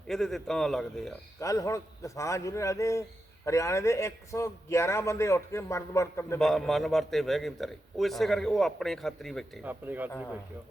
ਇਹਦੇ ਤੇ ਤਾਂ ਲੱਗਦੇ ਆ। ਕੱਲ ਹੁਣ ਕਿਸਾਨ ਯੂਨੀਅਨ ਆਦੇ ਹਰਿਆਣੇ ਦੇ 111 ਬੰਦੇ ਉੱਠ ਕੇ ਮਰਦ ਵਰਤਨ ਦੇ ਬ- ਮਨ ਵਰਤੇ ਬਹਿ ਗਏ ਵਿਚਾਰੇ। ਉਹ ਇਸੇ ਕਰਕੇ ਉਹ ਆਪਣੇ ਖਾਤਰੀ ਬੈਠੇ। ਆਪਣੇ ਘਰ ਨਹੀਂ ਬੈਠੇ ਉਹ।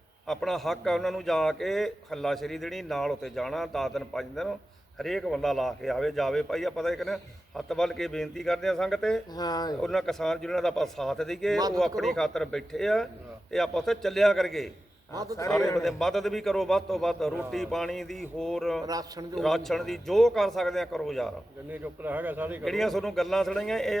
ਆਪਣਾ ਹੱਕ ਆ ਉਹਨਾਂ ਨੂੰ ਜਾ ਕੇ ਹੱਲਾਸ਼ੇਰੀ ਦੇਣੀ ਨਾਲ ਉੱਤੇ ਜਾਣਾ 10 ਦਿਨ 5 ਦਿਨ ਹਰੇਕ ਬੰਦਾ ਲਾ ਕੇ ਆਵੇ ਜਾਵੇ। ਭਾਈ ਆਪਾਂ ਤਾਂ ਇਹ ਕਹਿੰਦੇ ਹਾਂ, ਹੱਥ ਵੱਲ ਕੇ ਬੇਨਤੀ ਕਰਦੇ ਆ ਸੰਗਤ ਤੇ। ਹਾਂ। ਉਹਨਾਂ ਕਿਸਾਨ ਜਿਹਨਾਂ ਦਾ ਆਪਾਂ ਸਾਥ ਦਈਏ ਉਹ ਆਪਣੀ ਖਾਤਰ ਬੈਠੇ ਆ ਤੇ ਆਪਾਂ ਉੱਥੇ ਚੱਲਿਆ ਕਰਗੇ ਸਾਰੇ ਬੰਦੇ ਮਦਦ ਵੀ ਕਰੋ ਵੱਧ ਤੋਂ ਵੱਧ ਰੋਟੀ ਪਾਣੀ ਦੀ ਹੋਰ ਰਾਸ਼ਨ ਜੋ ਰਾਸ਼ਨ ਦੀ ਜੋ ਕਰ ਸਕਦੇ ਆ ਕਰੋ ਯਾਰ। ਜਿੰਨੇ ਚੁੱਪ ਹੈਗਾ ਸਾਰੇ ਕਰੋ। ਜਿਹੜੀਆਂ ਤੁਹਾਨੂੰ ਗੱਲਾਂ ਸੁਣੀਆਂ ਇਹ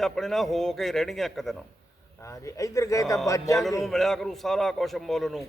ਆਪਣੇ ਨਾਲ ਹੋ ਕੇ ਰਹਿਣਗੀਆਂ ਇੱਕ ਦਿਨ। ਹਾਂ ਜੀ ਇੱਧਰ ਗਏ ਤਾਂ ਜਾਣਗੇ। ਨੂੰ ਮਿਲਿਆ ਕਰੂ ਸਾਰਾ ਕੁਝ ਮੁੱਲ ਨੂੰ।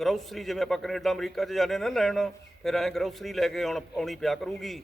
ਗਰੋਸਰੀ ਜਿਵੇਂ ਆਪਾਂ ਕੈਨੇਡਾ ਅਮਰੀਕਾ 'ਚ ਜਾਂਦੇ ਨਾ ਲੈਣ ਫਿਰ ਐਂ ਗਰੋਸਰੀ ਲੈ ਕੇ ਆਉਣ ਆਉਣੀ ਪਿਆ ਕਰੂਗੀ।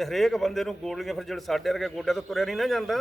ਤੇ ਹਰੇਕ ਬੰਦੇ ਨੂੰ ਗੋਲੀਆਂ ਫਿਰ ਜਿਹੜੇ ਸਾਡੇ ਵਰਗੇ ਗੋਡਿਆਂ ਤੋਂ ਤੁਰਿਆ ਨਹੀਂ ਨਾ ਜਾਂਦਾ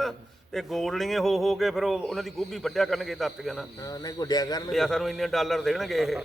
ਤੇ ਗੋਲੀਆਂ ਹੋ ਹੋ ਕੇ ਫਿਰ ਉਹ ਉਹਨਾਂ ਦੀ ਗੋਭੀ ਵੱਢਿਆ ਕਰਨਗੇ ਦਾਤੀਆਂ ਨਾਲ ਨਹੀਂ ਗੁੱਡਿਆ ਕਰਨ ਤੇ ਆ ਸਾਨੂੰ ਇੰਨੇ ਡਾਲਰ ਦੇਣਗੇ ਇਹ।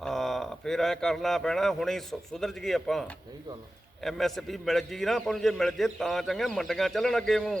ਹਾਂ ਫਿਰ ਐ ਕਰਨਾ ਪੈਣਾ ਹੁਣੇ ਹੀ ਸੁ- ਸੁਧਰ ਜਗੀ ਆਪਾਂ। ਸਹੀ ਗੱਲ ਐਮਐਸਪੀ ਮਿਲ ਗਈ ਨਾ ਆਪਾਂ ਨੂੰ ਜੇ ਮਿਲ ਜੇ ਤਾਂ ਚੰਗਾ ਮੰਡੀਆਂ ਚੱਲਣ ਅੱਗੇ ਨੂੰ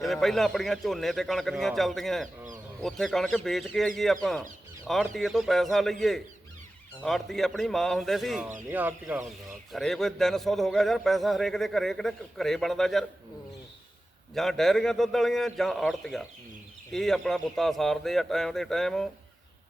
ਜਿਵੇਂ ਪਹਿਲਾਂ ਆਪਣੀਆਂ ਝੋਨੇ ਤੇ ਕਣਕ ਦੀਆਂ ਚੱਲਦੀਆਂ ਉੱਥੇ ਕਣਕ ਵੇਚ ਕੇ ਆਈਏ ਆਪਾਂ। ਆੜਤੀਏ ਤੋਂ ਪੈਸਾ ਲਈਏ। ਆੜਤੀ ਆਪਣੀ ਮਾਂ ਹੁੰਦੇ ਸੀ। ਹਾਂ ਨਹੀਂ ਆਰਟਿਕਾ ਹੁੰਦਾ ਘਰੇ ਕੋਈ ਦਿਨ ਸੁੱਧ ਹੋ ਗਿਆ ਯਾਰ ਪੈਸਾ ਹਰੇਕ ਦੇ ਘਰੇ ਕਿਹੜੇ ਘਰੇ ਬਣਦਾ ਯਾਰ। ਜਾਂ ਡੈਰੀਆਂ ਦੁੱਧ ਵਾਲੀਆਂ ਜਾਂ ਆੜਤੀਆਂ। ਇਹ ਆਪਣਾ ਬੁੱਤਾ ਸਾਰਦੇ ਆ ਟਾਈਮ ਦੇ ਟਾਈਮ।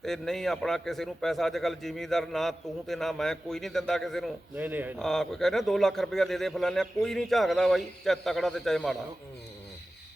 ਤੇ ਨਹੀਂ ਆਪਣਾ ਕਿਸੇ ਨੂੰ ਪੈਸਾ ਅੱਜ ਕੱਲ ਜ਼ਿਮੀਂਦਾਰ ਨਾ ਤੂੰ ਤੇ ਨਾ ਮੈਂ ਕੋਈ ਨਹੀਂ ਦਿੰਦਾ ਕਿਸੇ ਨੂੰ। ਨਹੀਂ ਨਹੀਂ ਹੈ ਕੋਈ ਕਹਿੰਦਾ 2 ਲੱਖ ਰੁਪਇਆ ਦੇ ਦੇ ਫਲਾਨਿਆ ਕੋਈ ਨਹੀਂ ਝਾਕਦਾ ਬਾਈ ਚਾਹੇ ਤਕੜਾ ਤੇ ਚਾਹੇ ਮਾੜਾ।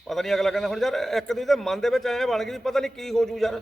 ਪਤਾ ਨਹੀਂ ਅਗਲਾ ਕਹਿੰਦਾ ਹੁਣ ਯਾਰ ਇੱਕ ਦੇ ਮਨ ਦੇ ਵਿੱਚ ਐ ਬਣ ਗਈ ਵੀ ਪਤਾ ਨਹੀਂ ਕੀ ਹੋ ਜੂ ਯਾਰ।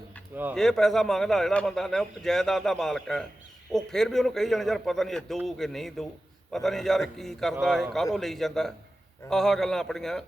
ਇਹ ਪੈਸਾ ਮੰਗਦਾ ਜਿਹੜਾ ਬੰਦਾ ਨੇ ਉਹ ਜਾਇਦਾਦ ਦਾ ਮਾਲਕ ਹੈ। ਉਹ ਫਿਰ ਵੀ ਉਹਨੂੰ ਕਹੀ ਜਾਣ ਯਾਰ ਪਤਾ ਨਹੀਂ ਇਹ ਦਊ ਕਿ ਨਹੀਂ ਦਊ। ਪਤਾ ਨਹੀਂ ਯਾਰ ਕੀ ਕਰਦਾ ਇਹ ਕਾਹਤੋਂ ਲਈ ਜਾਂਦਾ। ਆਹ ਗੱਲਾਂ ਆਪਣੀਆਂ।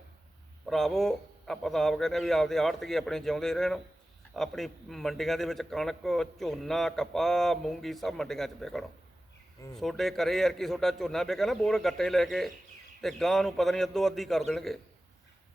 ਭਰਾਵੋ ਆਪਾਂ ਤਾਂ ਆਪ ਕਹਿੰਦੇ ਵੀ ਆਪਦੇ ਆੜਤੀਏ ਆਪਣੇ ਜਿਉਂਦੇ ਰਹਿਣ। ਆਪਣੀ ਮੰਡੀਆਂ ਦੇ ਵਿੱਚ ਕਣਕ ਝੋਨਾ ਕਪਾਹ ਮੂੰਗੀ ਸਭ ਮੰਡੀਆਂ 'ਚ ਵਿਕਣ। ਸੋਡੇ ਘਰੇ ਯਾਰ ਕੀ ਤੁਹਾਡਾ ਝੋਨਾ ਵਿਕਿਆ ਨਾ ਬੋਰ ਗੱਟੇ ਲੈ ਕੇ ਤੇ ਗਾਂ ਨੂੰ ਪਤਾ ਨਹੀਂ ਅੱਧੋ ਅੱਧੀ ਕਰ ਦੇਣਗੇ।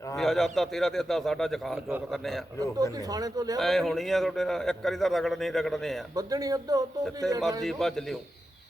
ਵੀ ਆ ਜਾ ਅੱਧਾ ਤੇਰਾ ਤੇ ਅੱਧਾ ਸਾਡਾ ਜਖਾ ਜੋਗ ਕਰਨੇ ਆ। ਅੱਧੋ ਦੀ ਥਾਣੇ ਤੋਂ ਲਿਆ ਐ ਹੋਣੀ ਆ ਤੁਹਾਡੇ ਨਾਲ ਇੱਕ ਵਾਰੀ ਤਾਂ ਰਗੜ ਨਹੀਂ ਰਗੜਨੇ ਆ। ਬੱਦਣੀ ਅੱਧੋ ਤੋਂ ਵੀ ਜਿੱਥੇ ਮਰਜ਼ੀ ਭੱਜ ਲਿਓ।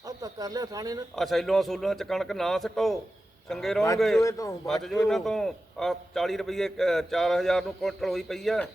ਆ ਤਾਂ ਕਰ ਲਿਆ ਥਾਣੇ ਨੇ। ਆ ਸੈਲੋਂ ਸੂਲਾਂ ਚ ਕਣਕ ਨਾ ਸਟੋ ਚੰਗੇ ਰਹੋਗੇ। ਤੋਂ, ਬਚ ਜੋ ਇਹਨਾਂ ਤੋਂ। ਆ 40 ਰੁਪਏ 4000 ਨੂੰ ਕੁਇੰਟਲ ਹੋਈ ਪਈ ਆ।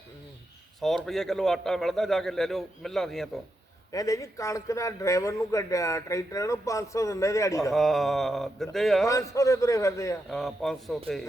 100 ਰੁਪਏ ਕਿਲੋ ਆਟਾ ਮਿਲਦਾ ਜਾ ਕੇ ਲੈ ਲਿਓ ਮਿੱਲਾਂ ਦੀਆਂ ਤੋਂ। ਕਹਿੰਦੇ ਜੀ ਕਣਕ ਦਾ ਡਰਾਈਵਰ ਨੂੰ ਗੱਡਾ- ਟਰੈਕਟਰ ਨੂੰ 500 ਦਿੰਦੇ ਦਿਹਾੜੀ ਦਾ। ਹਾਂ ਦਿੰਦੇ ਆ। 500 ਦੇ ਤੁਰੇ ਫਿਰਦੇ ਆ। ਹਾਂ 500 ਤੇ।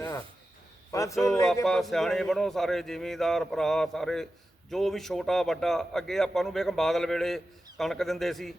500 ਆਪਾਂ ਸਿਆਣੇ ਬਣੋ ਸਾਰੇ ਜ਼ਿਮੀਂਦਾਰ ਭਰਾ ਸਾਰੇ ਜੋ ਵੀ ਛੋਟਾ ਵੱਡਾ ਅੱਗੇ ਆਪਾਂ ਨੂੰ ਵੇਖ ਬਾਦਲ ਵੇਲੇ ਕਣਕ ਦਿੰਦੇ ਸੀ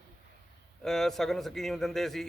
ਸਗਨ ਸਕੀਮ ਦਿੰਦੇ ਸੀ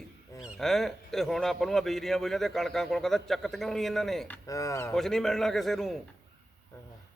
ਹੈ। ਤੇ ਹੁਣ ਆਪਾਂ ਨੂੰ ਆ ਬਿਜਲੀਆਂ ਬੁਜਲੀਆਂ ਤੇ ਕਣਕਾਂ ਕੋਲ ਕਹਿੰਦਾ ਚੱਕਤੀਆਂ ਨਹੀਂ ਇਹਨਾਂ ਨੇ? ਹਾਂ। ਕੁਝ ਨਹੀਂ ਮਿਲਣਾ ਕਿਸੇ ਨੂੰ।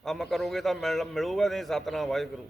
ਕੰਮ ਕਰੋਗੇ ਤਾਂ ਮਿਲ ਮਿਲੂਗਾ ਨਹੀਂ ਸਤਨਾਮ ਵਾਹਿਗੁਰੂ।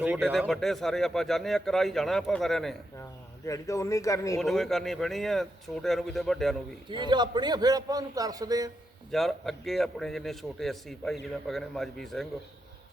ਛੋਟੇ ਤੇ ਵੱਡੇ ਸਾਰੇ ਆਪਾਂ ਜਾਣੇ ਆ ਕਰਾਈ ਜਾਣਾ ਆਪਾਂ ਸਾਰਿਆਂ ਨੇ। ਹਾਂ। ਦਿਹਾੜੀ ਤਾਂ ਉਨੀ ਕਰਨੀ ਉਹਨੂੰ ਕਰਨੀ ਪੈਣੀ ਆ ਛੋਟਿਆਂ ਨੂੰ ਵੀ ਤੇ ਵੱਡਿਆਂ ਨੂੰ ਵੀ। ਚੀਜ਼ ਆਪਣੀ ਆ ਫਿਰ ਆਪਾਂ ਉਹਨੂੰ ਕਰ ਸਕਦੇ ਆ ਯਾਰ ਅੱਗੇ ਆਪਣੇ ਜਿੰਨੇ ਛੋਟੇ 80 ਭਾਈ ਜਿਵੇਂ ਆਪਾਂ ਕਹਿੰਦੇ ਮਜਬੀ ਸਿੰਘ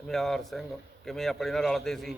ਮਿਆਰ ਸਿੰਘ ਕਿਵੇਂ ਆਪਣੇ ਨਾਲ ਰਲਦੇ ਸੀ।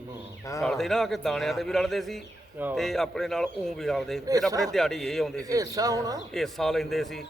ਰਲਦੇ ਨਾ ਕਿ ਦਾਣਿਆਂ ਤੇ ਵੀ ਰਲਦੇ ਸੀ ਤੇ ਆਪਣੇ ਨਾਲ ਉਹ ਵੀ ਰਲਦੇ। ਫਿਰ ਆਪਣੇ ਦਿਹਾੜੀ ਇਹ ਆਉਂਦੇ ਸੀ। ਹਿੱਸਾ ਹੋਣਾ। ਹਿੱਸਾ ਲੈਂਦੇ ਸੀ।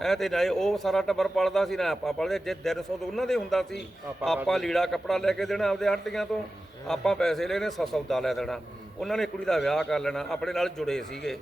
ਐ ਤੇ ਨਾ ਉਹ ਸਾਰਾ ਟੱਬਰ ਪਲਦਾ ਸੀ ਨਾ ਆਪਾਂ ਪਲਦੇ। ਜੇ ਦਿਨ ਸੌ ਉਹਨਾਂ ਦੇ ਹੁੰਦਾ ਸੀ ਆਪਾਂ ਲੀੜਾ ਕੱਪੜਾ ਲੈ ਕੇ ਦੇਣਾ ਆਪਦੇ ਆੜਤੀਆਂ ਤੋਂ ਆਪਾਂ ਪੈਸੇ ਲੈਣੇ ਸੌ ਸੌਦਾ ਲੈ ਦੇਣਾ। ਉਹਨਾਂ ਨੇ ਕੁੜੀ ਦਾ ਵਿਆਹ ਕਰ ਲੈਣਾ ਆਪਣੇ ਨਾਲ ਜੁੜੇ ਸੀਗੇ।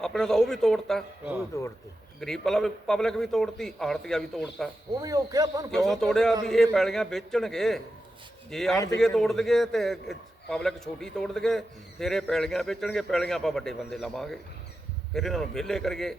ਆਪਣੇ ਤਾਂ ਉਹ ਵੀ ਤੋੜਤਾ। ਉਹ ਵੀ ਤੋੜਤੇ। ਗਰੀਬ ਪਬਲਿਕ ਵੀ ਤੋੜਤੀ ਆੜਤੀਆ ਵੀ ਤੋੜਤਾ। ਉਹ ਵੀ ਔਖੇ ਆਪਾਂ ਨੂੰ ਕਿਉਂ ਤੋੜਿਆ ਵੀ ਇਹ ਪੈਲੀਆਂ ਵੇਚਣਗੇ? ਜੇ ਆੜਤੀਏ ਤੋੜ ਦਗੇ ਤੇ ਪਬਲਿਕ ਛੋਟੀ ਤੋੜ ਦਗੇ ਫਿਰ ਇਹ ਪੈਲੀਆਂ ਵੇਚਣਗੇ ਪੈਲੀਆਂ ਆਪਾਂ ਵੱਡੇ ਬੰਦੇ ਲਵਾਂਗੇ। ਫਿਰ ਇਹਨਾਂ ਨੂੰ ਵਿਹਲੇ ਕਰਗੇ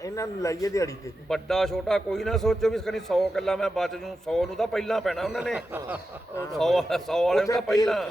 ਇਹਨਾਂ ਨੂੰ ਲਾਈਏ ਦਿਹਾੜੀ ਤੇ। ਵੱਡਾ ਛੋਟਾ ਕੋਈ ਨਾ ਸੋਚੋ ਵੀ ਕਨੀ 100 ਕਿੱਲਾ ਮੈਂ ਬਚ ਜੂ 100 ਨੂੰ ਤਾਂ ਪਹਿਲਾਂ ਪੈਣਾ ਉਹਨਾਂ ਨੇ। 100 100 ਵਾਲੇ ਨੂੰ ਤਾਂ ਪਹਿਲਾਂ।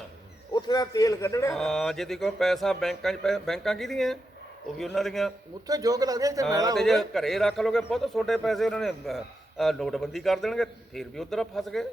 ਉੱਥੇ ਦਾ ਤੇਲ ਕੱਢਣਾ। ਹਾਂ ਜੇ ਕੋਈ ਪੈਸਾ ਬੈਂਕਾਂ 'ਚ ਬੈਂਕਾਂ ਕਿਹਦੀਆਂ? ਉਹ ਵੀ ਉਹਨਾਂ ਦੀਆਂ ਉੱਥੇ ਜੋਗ ਲੱਗਦੇ ਤੇ ਹਾਂ, ਤੇ ਜੇ ਘਰੇ ਰੱਖ ਲੋਗੇ ਪੁੱਤ ਛੋਟੇ ਪੈਸੇ ਉਹਨਾਂ ਨੇ ਨੋਟਬੰਦੀ ਕਰ ਦੇਣਗੇ ਫਿਰ ਵੀ ਉਧਰ ਫਸ ਗਏ।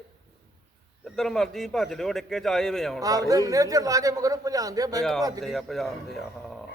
ਜਿੱਧਰ ਮਰਜ਼ੀ ਭੱਜ ਲਿਓ ਡਿੱਕੇ ਚ ਆਏ ਵੇ ਹੁਣ ਆਪਦੇ ਨੇਚਰ ਲਾ ਕੇ ਮਗਰੋਂ ਭਜਾਉਂਦੇ ਆ ਬੈਂਕ ਭੱਜ ਭਜਾਉਂਦੇ ਆ ਭਜਾਉਂਦੇ ਆ ਹਾਂ।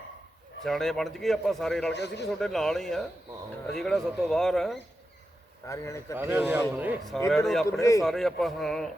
ਸਿਆਣੇ ਬਣ ਜਗੇ ਆਪਾਂ ਸਾਰੇ ਰਲ ਕੇ ਅਸੀਂ ਵੀ ਤੁਹਾਡੇ ਨਾਲ ਹੀ ਆ। ਅਸੀਂ ਕਿਹੜਾ ਸਭ ਤੋਂ ਬਾਹਰ ਆ। ਸਾਰਿਆਂ ਨੇ ਇਕੱਠੇ ਸਾਰਿਆਂ ਦੇ ਆਪਣੇ ਸਾਰੇ ਆਪਾਂ ਹਾਂ।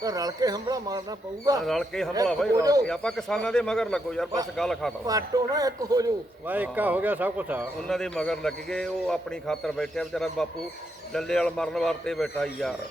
ਤਾਂ ਰਲ ਕੇ ਹੰਬਲਾ ਮਾਰਨਾ ਪਊਗਾ। ਰਲ ਕੇ ਹਮਲਾ ਬਾਈ ਰਲ ਕੇ। ਆਪਾਂ ਕਿਸਾਨਾਂ ਦੇ ਮਗਰ ਲੱਗੋ ਯਾਰ ਬਸ ਗੱਲ ਖਾਤਾ ਪਾਟੋ ਨਾ ਇੱਕ ਹੋ ਜਾਓ। ਵਾ ਇੱਕਾ ਹੋ ਗਿਆ ਸਭ ਕੁਝ ਆ ਉਹਨਾਂ ਦੇ ਮਗਰ ਲੱਗ ਗਏ ਉਹ ਆਪਣੀ ਖਾਤਰ ਬੈਠਿਆ ਵਿਚਾਰਾ ਬਾਪੂ ਲੱਲੇ ਵਾਲ ਮਰਨ ਵਾਸਤੇ ਬੈਠਾ ਯਾਰ।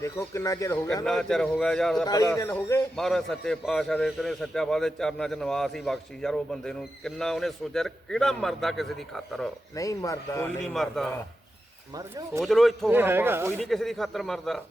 ਦੇਖੋ ਕਿੰਨਾ ਚਿਰ ਹੋ ਗਿਆ ਕਿੰਨਾ ਚਿਰ ਹੋ ਗਿਆ ਯਾਰ 40 ਦਿਨ ਹੋ ਗਏ। ਮਹਾਰਾਜ ਸੱਚੇ ਪਾਤਸ਼ਾਹ ਦੇ ਤੇਰੇ ਸੱਚਾ ਬਾਦੇ ਚਰਨਾਂ 'ਚ ਨਿਵਾਸ ਹੀ ਬਖਸ਼ੀ ਯਾਰ ਉਹ ਬੰਦੇ ਨੂੰ ਕਿੰਨਾ ਉਹਨੇ ਸੋਚਿਆ ਕਿਹੜਾ ਮਰਦਾ ਕਿਸੇ ਦੀ ਖਾਤਰ? ਨਹੀਂ ਮਰਦਾ ਕੋਈ ਨਹੀਂ ਮਰਦਾ। ਮਰ ਜਾਓ। ਸੋਚ ਲਓ ਇੱਥੋਂ ਹੁਣ ਕੋਈ ਨਹੀਂ ਕਿਸੇ ਦੀ ਖਾਤਰ ਮਰਦਾ।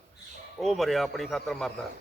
ਉਹ ਮਰਿਆ ਆਪਣੀ ਖਾਤਰ ਮਰਦਾ।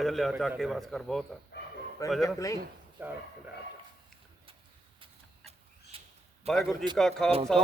ਅਜਲ ਲਿਆ ਚੱਕ ਕੇ ਬਸ ਕਰ ਬਹੁਤ ਆ। ਲਈ। ਵਾਹਿਗੁਰੂ ਜੀ ਕਾ ਖਾਲਸਾ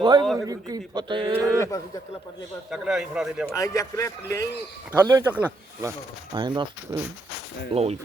ਵਾਹਿਗੁਰੂ ਜੀ ਕੀ ਫਤਿਹ। ਪਾਸੇ ਚੱਕ ਲੈ ਪਰਲੇ ਪਾਸੇ ਚੱਕ ਲਿਆ ਅਸੀਂ ਫੜਾ ਦੇ ਲਿਆ ਆਈ ਚੱਕ ਲੈ ਥੱਲੇ ਆਈ। ਥੱਲੇ ਚੱਕ ਲੈ ਲੈ ਐਂ ਦੱਸ ਲੋ ਜੀ।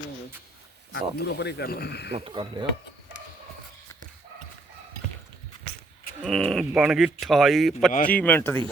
ਪੂਰਾ ਪਰੇ ਕਰ ਮਤ ਕਰ ਲਿਆ। ਬਣ ਗਈ 28 25 ਮਿੰਟ ਦੀ।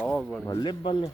ਬੱਲੇ ਬੱਲੇ।